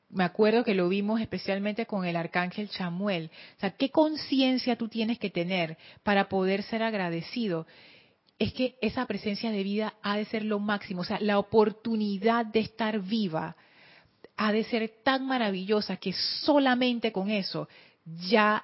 Me acuerdo que lo vimos especialmente con el arcángel Chamuel. O sea, ¿qué conciencia tú tienes que tener para poder ser agradecido? es que esa presencia de vida ha de ser lo máximo, o sea, la oportunidad de estar viva ha de ser tan maravillosa que solamente con eso ya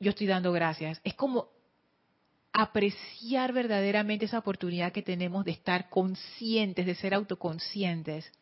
yo estoy dando gracias. Es como apreciar verdaderamente esa oportunidad que tenemos de estar conscientes, de ser autoconscientes.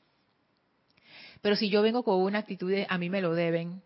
Pero si yo vengo con una actitud de a mí me lo deben,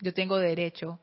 yo tengo derecho,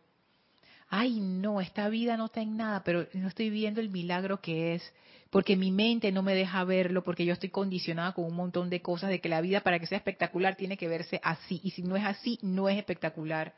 ay no, esta vida no está en nada, pero no estoy viendo el milagro que es, porque mi mente no me deja verlo, porque yo estoy condicionada con un montón de cosas de que la vida para que sea espectacular tiene que verse así, y si no es así, no es espectacular.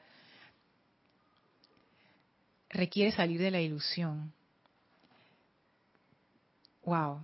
Requiere salir de la ilusión. Wow.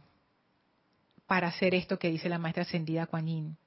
Para hacer esto que dice la maestra ascendida Kuan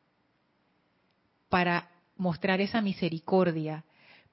Para mostrar esa misericordia,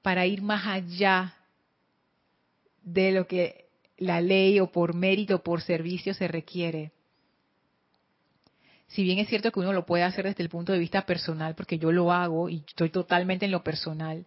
para ir más allá de lo que la ley o por mérito o por servicio se requiere. Si bien es cierto que uno lo puede hacer desde el punto de vista personal, porque yo lo hago y estoy totalmente en lo personal,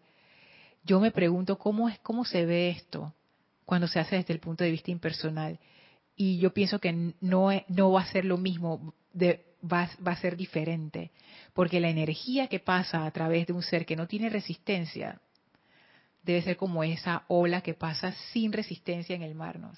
yo me pregunto cómo es cómo se ve esto cuando se hace desde el punto de vista impersonal. y yo pienso que no, no va a ser lo mismo, va, a ser diferente, porque la energía que pasa a través de un ser que no tiene resistencia debe ser como esa ola que pasa sin resistencia en el mar, ¿no?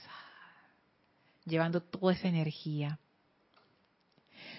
llevando toda esa energía.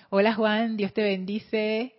Hola Juan, Dios te bendice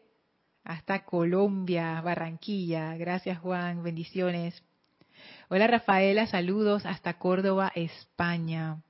hasta Colombia, Barranquilla. Gracias Juan, bendiciones. Hola Rafaela, saludos hasta Córdoba, España.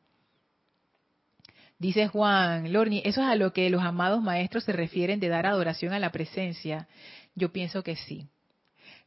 Dice Juan, Lorni, eso es a lo que los amados maestros se refieren de dar adoración a la presencia. Yo pienso que sí.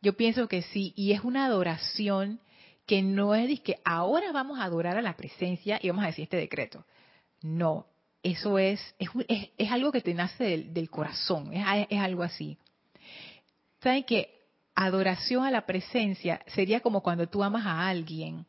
Yo pienso que sí. Y es una adoración que no es que ahora vamos a adorar a la presencia y vamos a decir este decreto. No, eso es, es, algo que te nace del, corazón, es, es, algo así. ¿Saben que adoración a la presencia sería como cuando tú amas a alguien?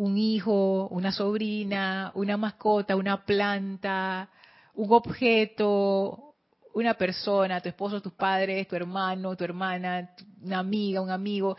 Un hijo, una sobrina, una mascota, una planta, un objeto, una persona, tu esposo, tus padres, tu hermano, tu hermana, una amiga, un amigo,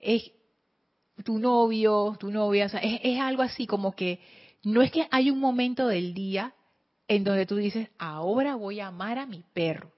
es tu novio, tu novia, es, es algo así como que no es que hay un momento del día en donde tú dices, ahora voy a amar a mi perro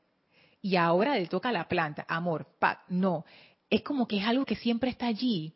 y ahora le toca la planta, amor, pa, no, es como que es algo que siempre está allí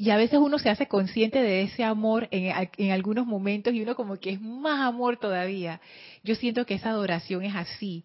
y a veces uno se hace consciente de ese amor en, algunos momentos y uno como que es más amor todavía. Yo siento que esa adoración es así.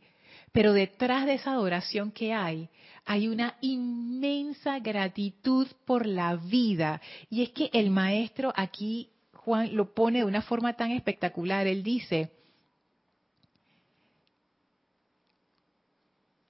Pero detrás de esa adoración que hay, hay una inmensa gratitud por la vida. Y es que el maestro aquí, Juan, lo pone de una forma tan espectacular. Él dice,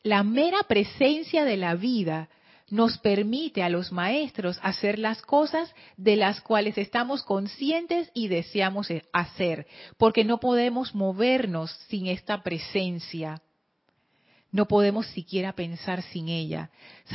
la mera presencia de la vida nos permite a los maestros hacer las cosas de las cuales estamos conscientes y deseamos e-, hacer, porque no podemos movernos sin esta presencia. No podemos siquiera pensar sin ella.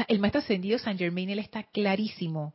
el maestro ascendido San Germain, él está clarísimo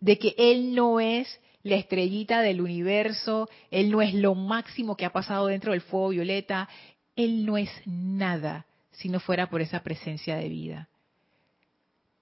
de que él no es la estrellita del universo, él no es lo máximo que ha pasado dentro del fuego violeta, él no es nada si no fuera por esa presencia de vida.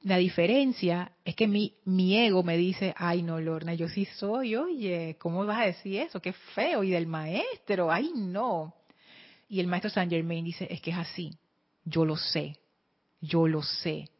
La diferencia es que mi, mi ego me dice, ay no, Lorna, yo sí soy, oye, ¿cómo vas a decir eso? Qué feo. Y del maestro, ay no. Y el maestro Saint Germain dice, es que es así. Yo lo sé, yo lo sé,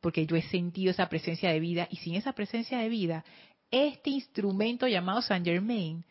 porque yo he sentido esa presencia de vida y sin esa presencia de vida, este instrumento llamado Saint Germain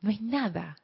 no es nada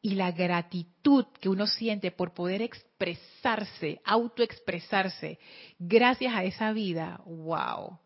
y la gratitud que uno siente por poder expresarse, autoexpresarse, gracias a esa vida, wow.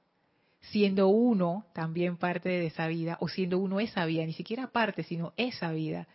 Siendo uno también parte de esa vida, o siendo uno esa vida, ni siquiera parte, sino esa vida.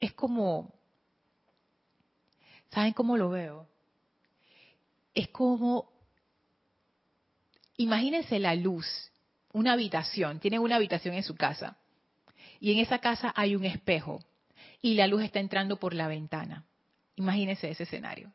Es, como, ¿saben cómo lo veo? Es como, imagínense la luz, una habitación, tienen una habitación en su casa, y en esa casa hay un espejo y la luz está entrando por la ventana. Imagínense ese escenario.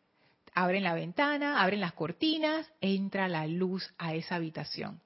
Abren la ventana, abren las cortinas, entra la luz a esa habitación.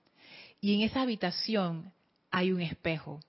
Y en esa habitación hay un espejo.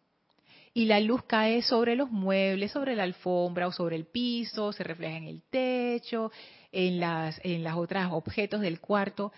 Y la luz cae sobre los muebles, sobre la alfombra o sobre el piso, se refleja en el techo, en las, en las otras objetos del cuarto,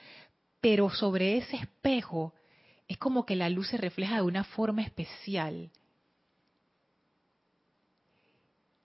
pero sobre ese espejo es como que la luz se refleja de una forma especial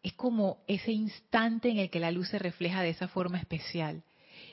es como ese instante en el que la luz se refleja de esa forma especial.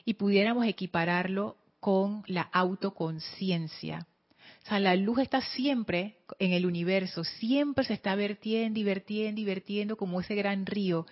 Y pudiéramos equipararlo con la autoconciencia. O sea, la luz está siempre en el universo, siempre se está vertiendo y vertiendo y vertiendo como ese gran río.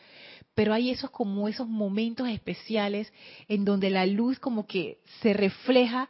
Pero hay esos como esos momentos especiales en donde la luz como que se refleja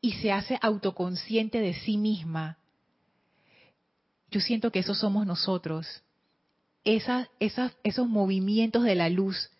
y se hace autoconsciente de sí misma. Yo siento que esos somos nosotros esos movimientos de la luz,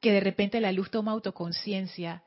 que de repente la luz toma autoconciencia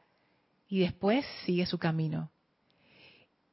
y después sigue su camino.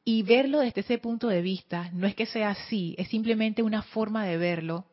Y verlo desde ese punto de vista no es que sea así, es simplemente una forma de verlo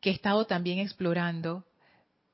que he estado también explorando,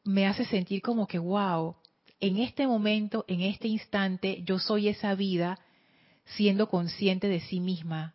me hace sentir como que, wow, en este momento, en este instante, yo soy esa vida siendo consciente de sí misma,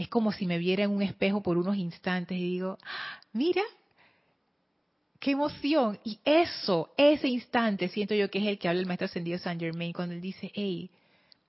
es como si me viera en un espejo por unos instantes y digo, mira, qué emoción. Y eso, ese instante, siento yo que es el que habla el maestro ascendido San Germain cuando él dice, hey,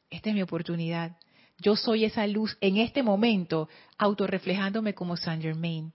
esta es mi oportunidad. Yo soy esa luz en este momento, autorreflejándome como Saint Germain.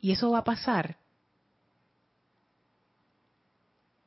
Y eso va a pasar.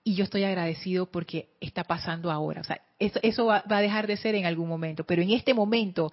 Y yo estoy agradecido porque está pasando ahora. O sea, eso, va, va a dejar de ser en algún momento. Pero en este momento,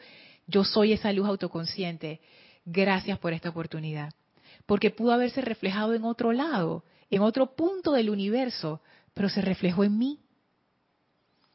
yo soy esa luz autoconsciente. Gracias por esta oportunidad. Porque pudo haberse reflejado en otro lado, en otro punto del universo, pero se reflejó en mí.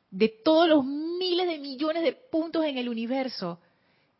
De todos los miles de millones de puntos en el universo,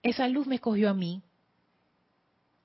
esa luz me escogió a mí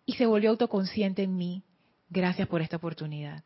y se volvió autoconsciente en mí. Gracias por esta oportunidad.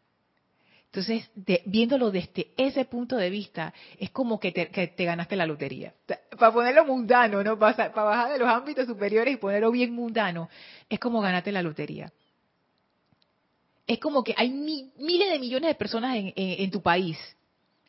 Entonces, viéndolo desde ese punto de vista, es como que te, ganaste la lotería. Para ponerlo mundano, ¿no? Para, bajar de los ámbitos superiores y ponerlo bien mundano, es como ganarte la lotería. Es como que hay miles de millones de personas en, tu país.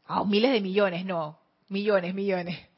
Ah, miles de millones, no. Millones, millones.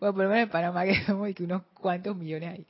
Bueno, por lo menos en Panamá, que somos que unos cuantos millones hay.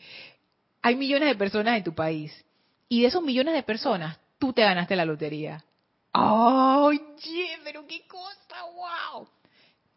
Hay millones de personas en tu país. Y de esos millones de personas, tú te ganaste la lotería Oye, pero qué cosa, wow.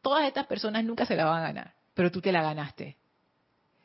Todas estas personas nunca se la van a ganar, pero tú te la ganaste.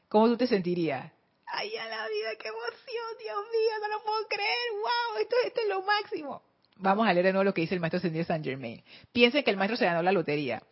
¿Cómo tú te sentirías? Ay, a la vida, qué emoción, Dios mío, no lo puedo creer, wow, esto, es lo máximo. Vamos a leer de nuevo lo que dice el maestro Ascendido Saint Germain. Piensen que el maestro se ganó la lotería.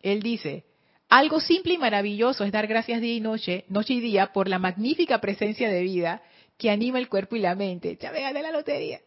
Él dice, algo simple y maravilloso es dar gracias día y noche, noche y día, por la magnífica presencia de vida que anima el cuerpo y la mente. Ya me gané la lotería.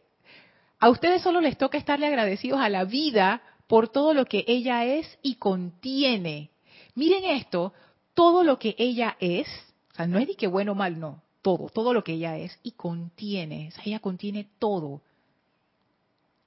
A ustedes solo les toca estarle agradecidos a la vida por todo lo que ella es y contiene. Miren esto, todo lo que ella es, o sea, no es ni que bueno o mal, no, todo, todo lo que ella es y contiene, o sea, ella contiene todo.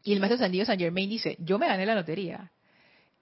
Y el maestro San San Germain dice, yo me gané la lotería.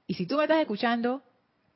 Y si tú me estás escuchando,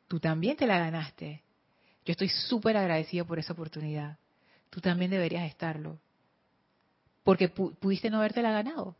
tú también te la ganaste. Yo estoy súper agradecido por esa oportunidad. Tú también deberías estarlo. Porque pudiste no haberte la ganado.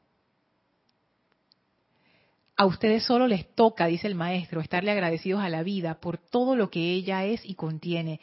A ustedes solo les toca, dice el maestro, estarle agradecidos a la vida por todo lo que ella es y contiene.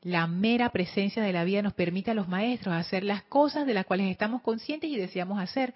La mera presencia de la vida nos permite a los maestros hacer las cosas de las cuales estamos conscientes y deseamos hacer,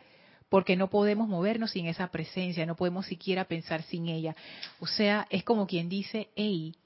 porque no podemos movernos sin esa presencia, no podemos siquiera pensar sin ella. O sea, es como quien dice, hey,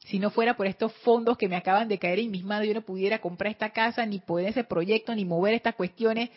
si no fuera por estos fondos que me acaban de caer en mis manos, yo no pudiera comprar esta casa, ni poder ese proyecto, ni mover estas cuestiones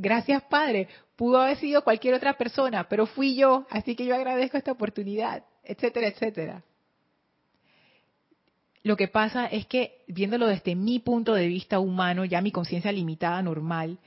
gracias Padre, pudo haber sido cualquier otra persona, pero fui yo, así que yo agradezco esta oportunidad, etcétera, etcétera. Lo que pasa es que, viéndolo desde mi punto de vista humano, ya mi conciencia limitada, normal,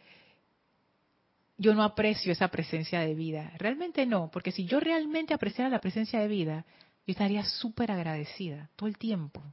yo no aprecio esa presencia de vida. Realmente no, porque si yo realmente apreciara la presencia de vida, yo estaría súper agradecida todo el tiempo,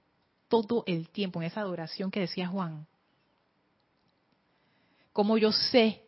todo el tiempo, en esa adoración que decía Juan. Como yo sé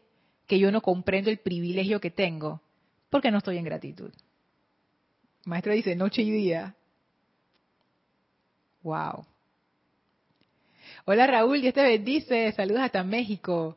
que yo no comprendo el privilegio que tengo porque no estoy en gratitud. maestro dice noche y día. Wow. Hola Raúl, Dios te bendice. Saludos hasta México.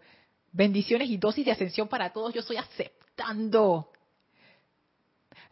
Bendiciones y dosis de ascensión para todos. Yo estoy aceptando.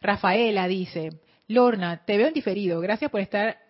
Rafaela dice, Lorna, te veo en diferido. Gracias por estar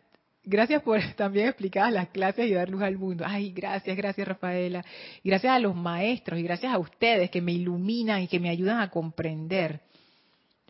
Gracias por también explicar las clases y dar luz al mundo. Ay, gracias, gracias Rafaela. gracias a los maestros y gracias a ustedes que me iluminan y que me ayudan a comprender.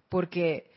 Porque,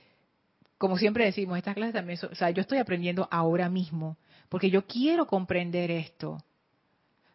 como siempre decimos, estas clases también, son, o sea, yo estoy aprendiendo ahora mismo. Porque yo quiero comprender esto.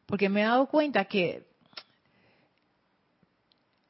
Porque me he dado cuenta que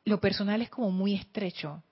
lo personal es como muy estrecho.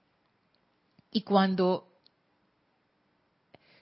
Y cuando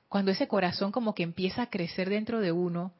cuando ese corazón como que empieza a crecer dentro de uno,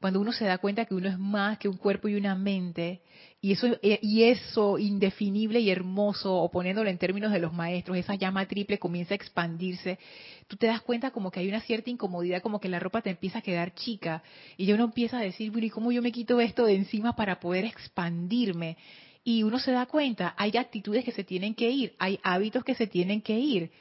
cuando uno se da cuenta que uno es más que un cuerpo y una mente, y eso, eh, y eso indefinible y hermoso, o poniéndolo en términos de los maestros, esa llama triple comienza a expandirse, tú te das cuenta como que hay una cierta incomodidad, como que la ropa te empieza a quedar chica, y uno empieza a decir, bueno, ¿y cómo yo me quito esto de encima para poder expandirme? Y uno se da cuenta, hay actitudes que se tienen que ir, hay hábitos que se tienen que ir.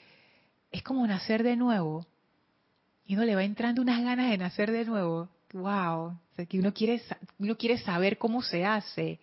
Es como nacer de nuevo y uno le va entrando unas ganas de nacer de nuevo. ¡Wow! O sea, que uno quiere, uno quiere saber cómo se hace.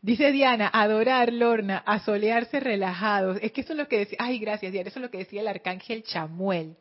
Dice Diana, adorar, Lorna, asolearse relajados. Es que eso es lo que decía, ay, gracias Diana, eso es lo que decía el arcángel Chamuel.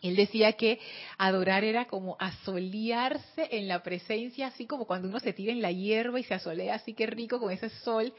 Él decía que adorar era como asolearse en la presencia, así como cuando uno se tira en la hierba y se asolea así que rico con ese sol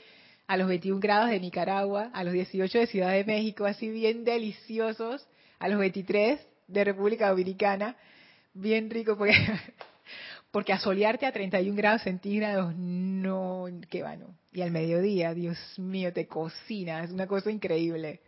a los 21 grados de Nicaragua, a los 18 de Ciudad de México, así bien deliciosos a los 23 de República Dominicana, bien rico porque, porque asolearte a 31 grados centígrados, no, qué bueno. Y al mediodía, Dios mío, te cocina, es una cosa increíble.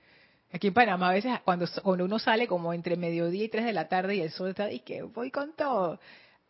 Aquí en Panamá a veces cuando, cuando uno sale como entre mediodía y 3 de la tarde y el sol está y que voy con todo.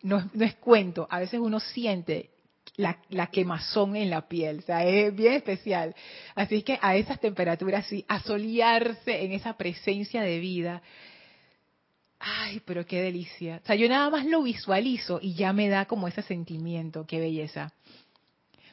No, no es cuento, a veces uno siente la, quemazón en la piel, o sea, es bien especial. Así que a esas temperaturas, sí, asolearse en esa presencia de vida, ay, pero qué delicia. O sea, yo nada más lo visualizo y ya me da como ese sentimiento, qué belleza.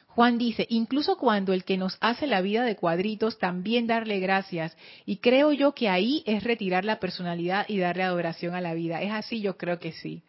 Juan dice, incluso cuando el que nos hace la vida de cuadritos, también darle gracias. Y creo yo que ahí es retirar la personalidad y darle adoración a la vida. ¿Es así? Yo creo que sí.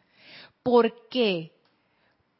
¿Por qué?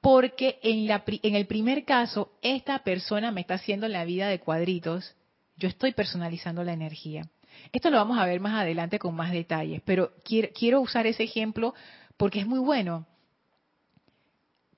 Porque en, la, en el primer caso, esta persona me está haciendo la vida de cuadritos, yo estoy personalizando la energía. Esto lo vamos a ver más adelante con más detalles, pero quiero, quiero usar ese ejemplo porque es muy bueno.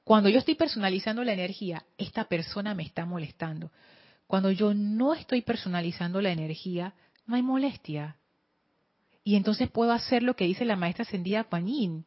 Cuando yo estoy personalizando la energía, esta persona me está molestando. Cuando yo no estoy personalizando la energía, no hay molestia. Y entonces puedo hacer lo que dice la maestra ascendida Panín.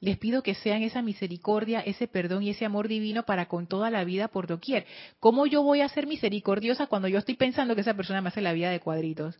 Les pido que sean esa misericordia, ese perdón y ese amor divino para con toda la vida por doquier. ¿Cómo yo voy a ser misericordiosa cuando yo estoy pensando que esa persona me hace la vida de cuadritos?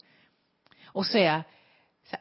O sea,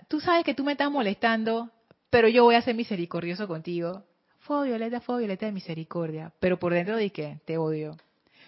tú sabes que tú me estás molestando, pero yo voy a ser misericordioso contigo. Fue violeta, fue violeta de misericordia, pero por dentro de que te odio.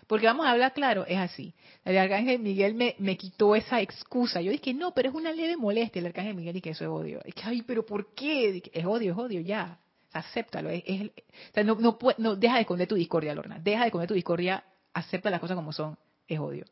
Porque vamos a hablar claro, es así. El arcángel Miguel me, quitó esa excusa. Yo dije, no, pero es una leve molestia. El arcángel Miguel y que eso es odio. Es que, ay, pero ¿por qué? Es odio, es odio, ya. acéptalo. Es, es, o sea, no, no, no, deja de esconder tu discordia, Lorna. Deja de esconder tu discordia, acepta las cosas como son. Es odio.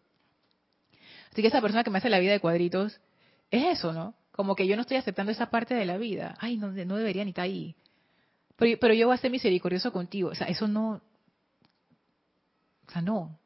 Así que esa persona que me hace la vida de cuadritos, es eso, ¿no? Como que yo no estoy aceptando esa parte de la vida. Ay, no, no debería ni estar ahí. Pero, pero yo voy a ser misericordioso contigo. O sea, eso no... O sea, no.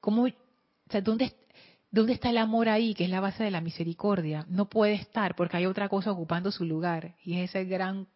¿Cómo... O sea, ¿dónde, ¿dónde está el amor ahí, que es la base de la misericordia? No puede estar porque hay otra cosa ocupando su lugar. Y es ese gran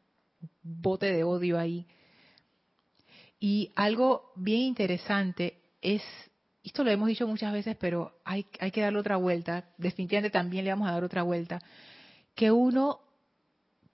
bote de odio ahí. Y algo bien interesante es esto lo hemos dicho muchas veces, pero hay, hay que darle otra vuelta, definitivamente también le vamos a dar otra vuelta, que uno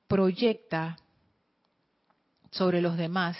proyecta sobre los demás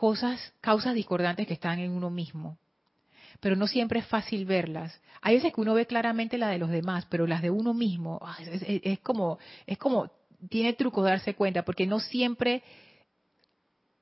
cosas, causas discordantes que están en uno mismo. Pero no siempre es fácil verlas. Hay veces que uno ve claramente la de los demás, pero las de uno mismo es, es como, es como, tiene truco darse cuenta, porque no siempre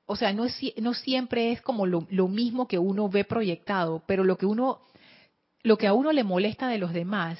o sea, no, no siempre es como lo, lo, mismo que uno ve proyectado, pero lo que uno, lo que a uno le molesta de los demás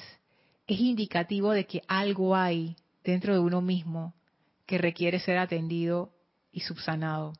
es indicativo de que algo hay dentro de uno mismo que requiere ser atendido y subsanado.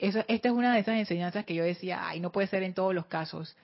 Esta es una de esas enseñanzas que yo decía, ay, no puede ser en todos los casos.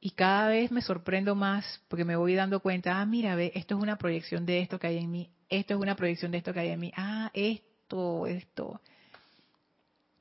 Y cada vez me sorprendo más porque me voy dando cuenta, ah, mira, ve, esto es una proyección de esto que hay en mí, esto es una proyección de esto que hay en mí, ah, esto esto.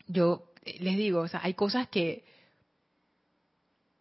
Yo les digo, o sea, hay cosas que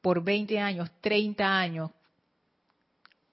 por 20 años, 30 años,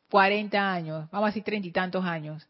40 años, vamos a decir treinta y tantos años,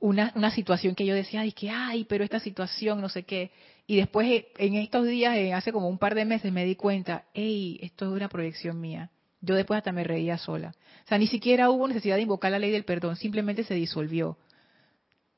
una, una situación que yo decía, ay, que ay, pero esta situación, no sé qué. Y después, eh, en estos días, eh, hace como un par de meses, me di cuenta, hey, esto es una proyección mía. Yo después hasta me reía sola. O sea, ni siquiera hubo necesidad de invocar la ley del perdón, simplemente se disolvió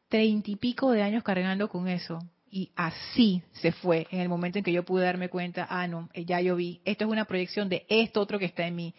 treinta y pico de años cargando con eso. Y así se fue en el momento en que yo pude darme cuenta, ah, no, ya yo vi, esto es una proyección de esto otro que está en mí.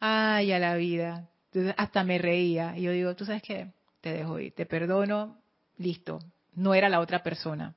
Ay, a la vida. Entonces hasta me reía. Y yo digo, ¿tú sabes qué? Te dejo ir, te perdono, listo. No era la otra persona.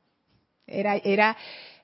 Era, era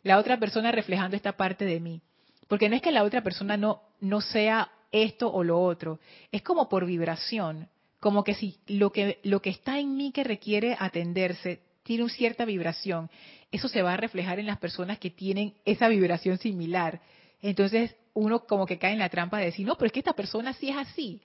la otra persona reflejando esta parte de mí. Porque no es que la otra persona no, no sea esto o lo otro. Es como por vibración como que si lo que, lo que está en mí que requiere atenderse tiene una cierta vibración, eso se va a reflejar en las personas que tienen esa vibración similar. Entonces uno como que cae en la trampa de decir, no, pero es que esta persona sí es así.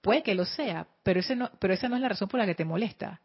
Puede que lo sea, pero, ese no, pero esa no es la razón por la que te molesta.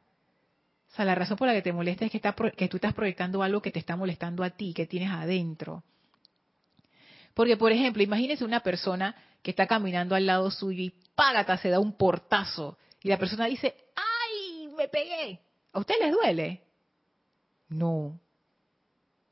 O sea, la razón por la que te molesta es que, que tú estás proyectando algo que te está molestando a ti, que tienes adentro. Porque, por ejemplo, imagínese una persona que está caminando al lado suyo y págata, se da un portazo. Y la persona dice, ¡ay! Me pegué. ¿A usted les duele? No.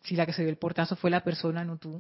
Si la que se dio el portazo fue la persona, no tú.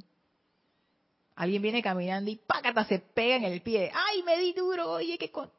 Alguien viene caminando y págata se pega en el pie. ¡Ay, me di duro! Oye, qué con...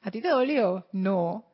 ¿A ti te dolió? No.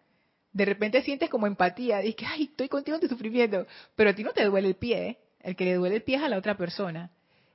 De repente sientes como empatía, dices que, ay, estoy contigo en sufrimiento, pero a ti no te duele el pie, el que le duele el pie es a la otra persona.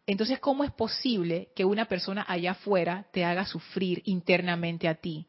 Entonces, ¿cómo es posible que una persona allá afuera te haga sufrir internamente a ti?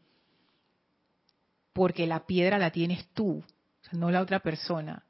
Porque la piedra la tienes tú, no la otra persona.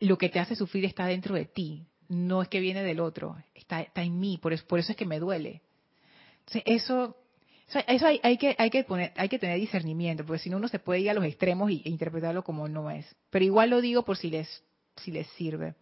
Lo que te hace sufrir está dentro de ti, no es que viene del otro, está, está en mí, por eso, por eso es que me duele. Entonces, eso, eso hay, hay, que, hay, que poner, hay que tener discernimiento, porque si no uno se puede ir a los extremos e interpretarlo como no es. Pero igual lo digo por si les, si les sirve.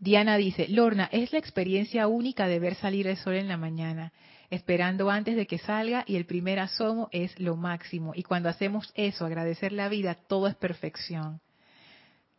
Diana dice, Lorna, es la experiencia única de ver salir el sol en la mañana, esperando antes de que salga y el primer asomo es lo máximo. Y cuando hacemos eso, agradecer la vida, todo es perfección.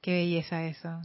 Qué belleza eso.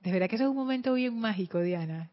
De verdad que eso es un momento bien mágico, Diana.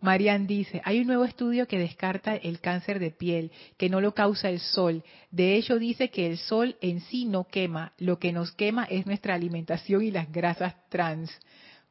Marian dice, hay un nuevo estudio que descarta el cáncer de piel, que no lo causa el sol. De hecho, dice que el sol en sí no quema, lo que nos quema es nuestra alimentación y las grasas trans.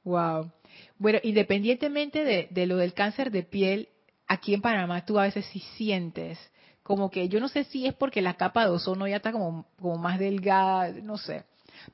Wow. Bueno, independientemente de, lo del cáncer de piel, aquí en Panamá tú a veces sí sientes como que yo no sé si es porque la capa de ozono ya está como, como más delgada, no sé,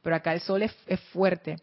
pero acá el sol es, fuerte.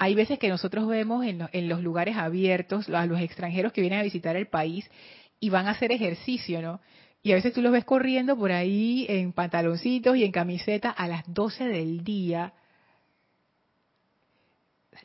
Hay veces que nosotros vemos en, en, los lugares abiertos a los extranjeros que vienen a visitar el país y van a hacer ejercicio, ¿no? Y a veces tú los ves corriendo por ahí en pantaloncitos y en camiseta a las 12 del día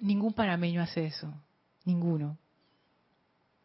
Ningún panameño hace eso, ninguno.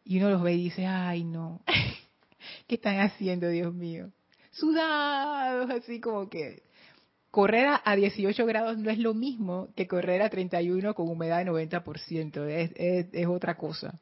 Y uno los ve y dice, ay no, ¿qué están haciendo, Dios mío? Sudados, así como que correr a 18 grados no es lo mismo que correr a 31 con humedad de 90%, es, es, es otra cosa.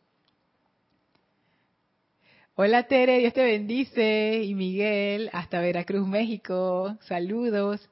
Hola Tere, Dios te bendice. Y Miguel, hasta Veracruz, México. Saludos.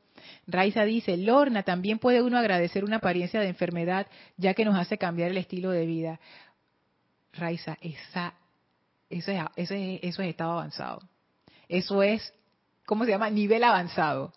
Raiza dice, Lorna, también puede uno agradecer una apariencia de enfermedad ya que nos hace cambiar el estilo de vida. Raiza, esa, eso, es, eso, es, eso es estado avanzado. Eso es, ¿cómo se llama? Nivel avanzado.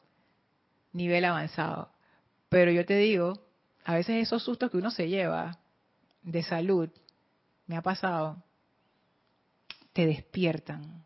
Nivel avanzado. Pero yo te digo, a veces esos sustos que uno se lleva de salud, me ha pasado, te despiertan.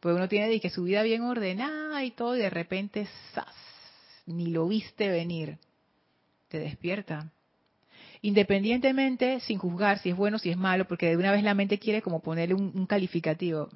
Porque uno tiene que su vida bien ordenada y todo, y de repente, ¡zas! ni lo viste venir, te despierta. Independientemente, sin juzgar si es bueno, si es malo, porque de una vez la mente quiere como ponerle un, calificativo.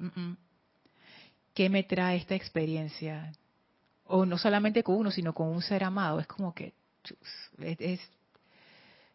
¿Qué me trae esta experiencia? O no solamente con uno, sino con un ser amado. Es como que... Es,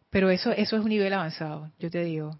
pero eso, eso es un nivel avanzado, yo te digo.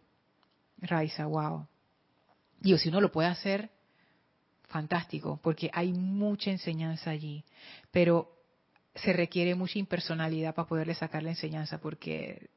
Raiza, wow. Digo, si uno lo puede hacer, fantástico, porque hay mucha enseñanza allí. Pero se requiere mucha impersonalidad para poderle sacar la enseñanza, porque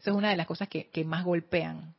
esa es una de las cosas que, más golpean.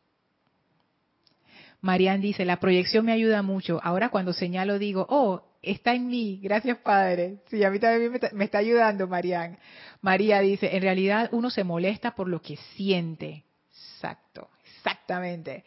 Marian dice, la proyección me ayuda mucho. Ahora cuando señalo digo, oh, está en mí. Gracias, Padre. Sí, a mí también me está, ayudando, Marian. María dice, en realidad uno se molesta por lo que siente. Exacto, exactamente.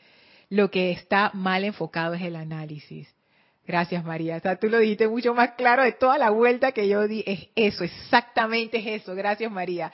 Lo que está mal enfocado es el análisis. Gracias, María. O sea, tú lo dijiste mucho más claro de toda la vuelta que yo di. Es eso, exactamente es eso. Gracias, María.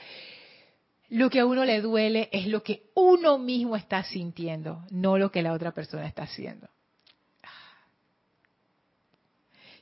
Lo que a uno le duele es lo que uno mismo está sintiendo, no lo que la otra persona está haciendo.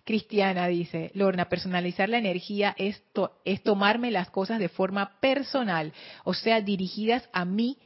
Cristiana dice, Lorna, personalizar la energía es, es tomarme las cosas de forma personal, o sea, dirigidas a mí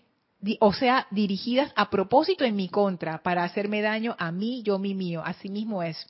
o sea, dirigidas a propósito en mi contra, para hacerme daño a mí, yo, mi mío. Así mismo es.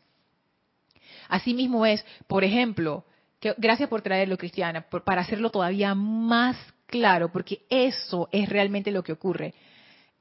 Así mismo es, por ejemplo, que, gracias por traerlo, Cristiana, para hacerlo todavía más claro, porque eso es realmente lo que ocurre.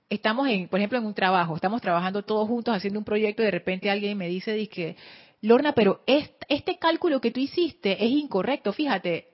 Estamos, en, por ejemplo, en un trabajo, estamos trabajando todos juntos haciendo un proyecto y de repente alguien me dice, que, Lorna, pero este, cálculo que tú hiciste es incorrecto, fíjate,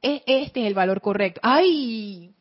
este es el valor correcto. ¡Ay!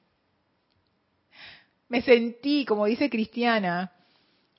me sentí, como dice Cristiana,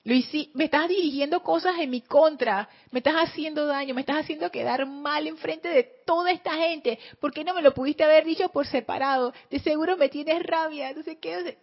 lo me estás dirigiendo cosas en mi contra, me estás haciendo daño, me estás haciendo quedar mal enfrente de toda esta gente. ¿Por qué no me lo pudiste haber dicho por separado? De seguro me tienes rabia, entonces qué.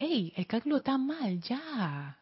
¡Ey! El cálculo está mal, ya.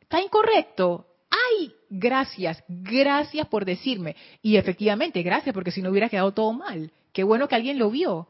Está incorrecto. ¡Ay! Gracias, gracias por decirme. Y efectivamente, gracias, porque si no hubiera quedado todo mal. Qué bueno que alguien lo vio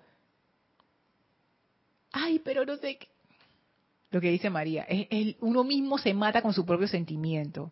ay, pero no sé qué. lo que dice María. Uno mismo se mata con su propio sentimiento.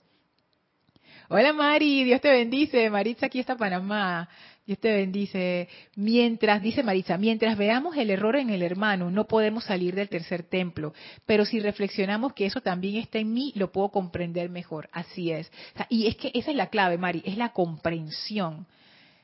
Hola Mari, Dios te bendice. Maritza aquí está Panamá. Dios te bendice. Mientras, dice Maritza, mientras veamos el error en el hermano, no podemos salir del tercer templo. Pero si reflexionamos que eso también está en mí, lo puedo comprender mejor. Así es. y es que esa es la clave, Mari, es la comprensión.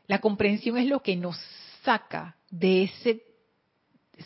La comprensión es lo que nos saca de ese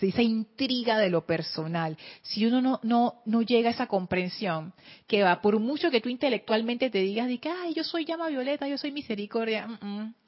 esa intriga de lo personal, si uno no, no, no llega a esa comprensión, que va, por mucho que tú intelectualmente te digas de que, ay, yo soy llama violeta, yo soy misericordia,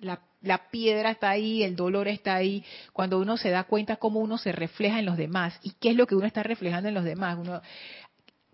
la, la piedra está ahí, el dolor está ahí, cuando uno se da cuenta cómo uno se refleja en los demás y qué es lo que uno está reflejando en los demás. Uno,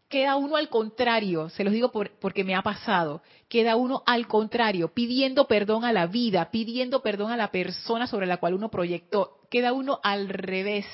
queda uno al contrario, se los digo porque me ha pasado, queda uno al contrario, pidiendo perdón a la vida, pidiendo perdón a la persona sobre la cual uno proyectó, queda uno al revés,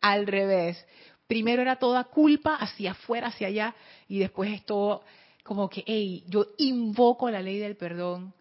al revés. Primero era toda culpa hacia afuera, hacia allá, y después es todo como que, hey, yo invoco la ley del perdón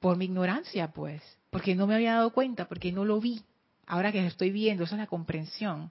por mi ignorancia, pues, porque no me había dado cuenta, porque no lo vi. Ahora que estoy viendo, esa es la comprensión.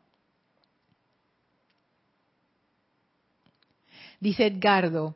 Dice Edgardo,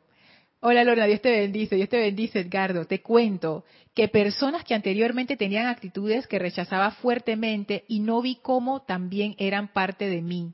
hola Lorna, Dios te bendice, Dios te bendice Edgardo, te cuento que personas que anteriormente tenían actitudes que rechazaba fuertemente y no vi cómo también eran parte de mí.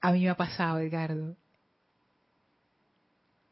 A mí me ha pasado, Edgardo.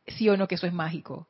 Sí o no que eso es mágico.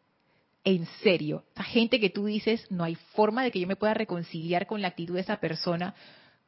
En serio, la gente que tú dices, no hay forma de que yo me pueda reconciliar con la actitud de esa persona.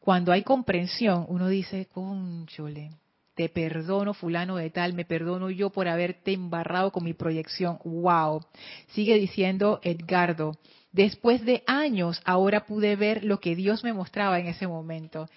Cuando hay comprensión, uno dice, conchole, te perdono fulano de tal, me perdono yo por haberte embarrado con mi proyección. Wow. Sigue diciendo Edgardo, después de años ahora pude ver lo que Dios me mostraba en ese momento.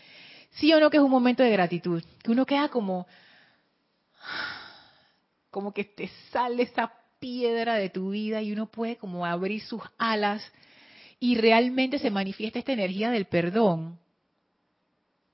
Sí o no que es un momento de gratitud, que uno queda como como que te sale esa piedra de tu vida y uno puede como abrir sus alas y realmente se manifiesta esta energía del perdón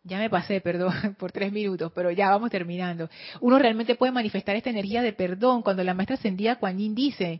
ya me pasé, perdón, por tres minutos, pero ya vamos terminando. Uno realmente puede manifestar esta energía de perdón cuando la maestra ascendida Kuan dice,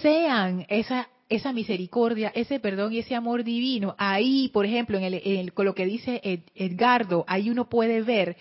sean esa, esa misericordia, ese perdón y ese amor divino. Ahí, por ejemplo, en, el, con lo que dice Edgardo, ahí uno puede ver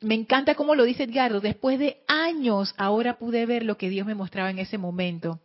me encanta cómo lo dice Edgardo, después de años ahora pude ver lo que Dios me mostraba en ese momento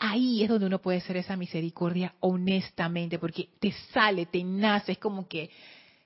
ahí es donde uno puede hacer esa misericordia honestamente, porque te sale, te nace, es como que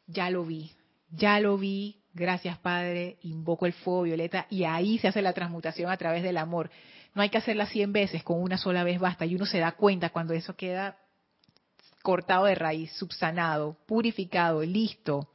ya lo vi, ya lo vi, gracias Padre, invoco el fuego violeta y ahí se hace la transmutación a través del amor. No hay que hacerla cien veces, con una sola vez basta y uno se da cuenta cuando eso queda cortado de raíz, subsanado, purificado, listo.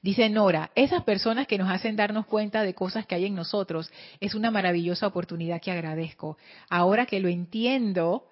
Dice Nora, esas personas que nos hacen darnos cuenta de cosas que hay en nosotros es una maravillosa oportunidad que agradezco. Ahora que lo entiendo,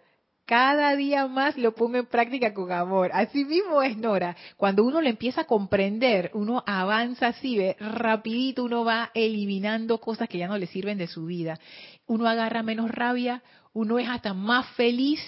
cada día más lo pongo en práctica con amor. Así mismo es Nora. Cuando uno lo empieza a comprender, uno avanza así, ve, rapidito uno va eliminando cosas que ya no le sirven de su vida. Uno agarra menos rabia, uno es hasta más feliz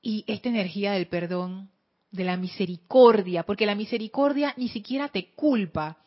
y esta energía del perdón de la misericordia, porque la misericordia ni siquiera te culpa,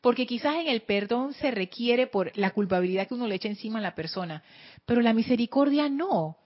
porque quizás en el perdón se requiere por la culpabilidad que uno le echa encima a la persona, pero la misericordia no.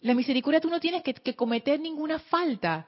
La misericordia tú no tienes que, cometer ninguna falta.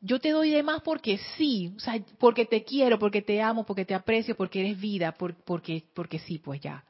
Yo te doy de más porque sí, o sea, porque te quiero, porque te amo, porque te aprecio, porque eres vida, porque, porque sí, pues ya.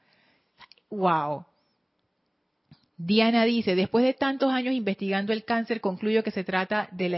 Wow. Diana dice, después de tantos años investigando el cáncer, concluyo que se trata de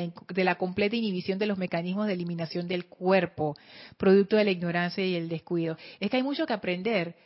la, completa inhibición de los mecanismos de eliminación del cuerpo, producto de la ignorancia y el descuido. Es que hay mucho que aprender,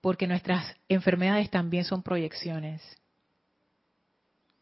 porque nuestras enfermedades también son proyecciones.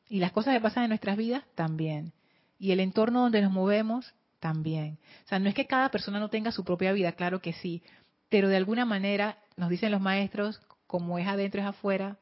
Y las cosas que pasan en nuestras vidas también. Y el entorno donde nos movemos también. O sea, no es que cada persona no tenga su propia vida, claro que sí, pero de alguna manera, nos dicen los maestros, como es adentro es afuera,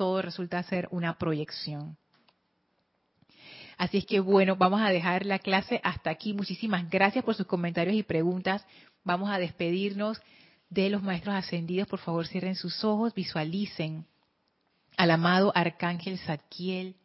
todo resulta ser una proyección. Así es que bueno, vamos a dejar la clase hasta aquí. Muchísimas gracias por sus comentarios y preguntas. Vamos a despedirnos de los maestros ascendidos. Por favor, cierren sus ojos, visualicen al amado Arcángel Zadkiel,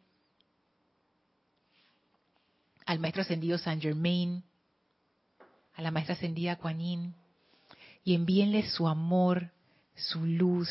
al maestro ascendido San Germain, a la maestra ascendida Kuan Yin, y envíenles su amor, su luz,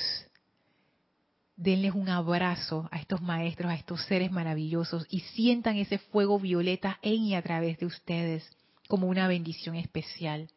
denles un abrazo a estos maestros, a estos seres maravillosos y sientan ese fuego violeta en y a través de ustedes. como una bendición especial.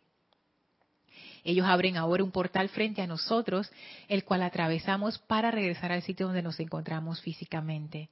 Ellos abren ahora un portal frente a nosotros, el cual atravesamos para regresar al sitio donde nos encontramos físicamente,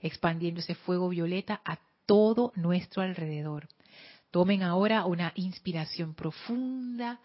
expandiendo ese fuego violeta a todo nuestro alrededor. Tomen ahora una inspiración profunda,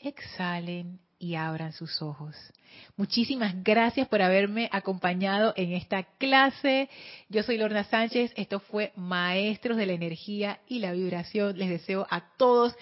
exhalen y abran sus ojos. Muchísimas gracias por haberme acompañado en esta clase. Yo soy Lorna Sánchez. Esto fue Maestros de la Energía y la Vibración. Les deseo a todos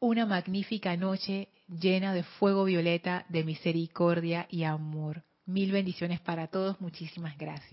una magnífica noche llena de fuego violeta, de misericordia y amor. Mil bendiciones para todos. Muchísimas gracias.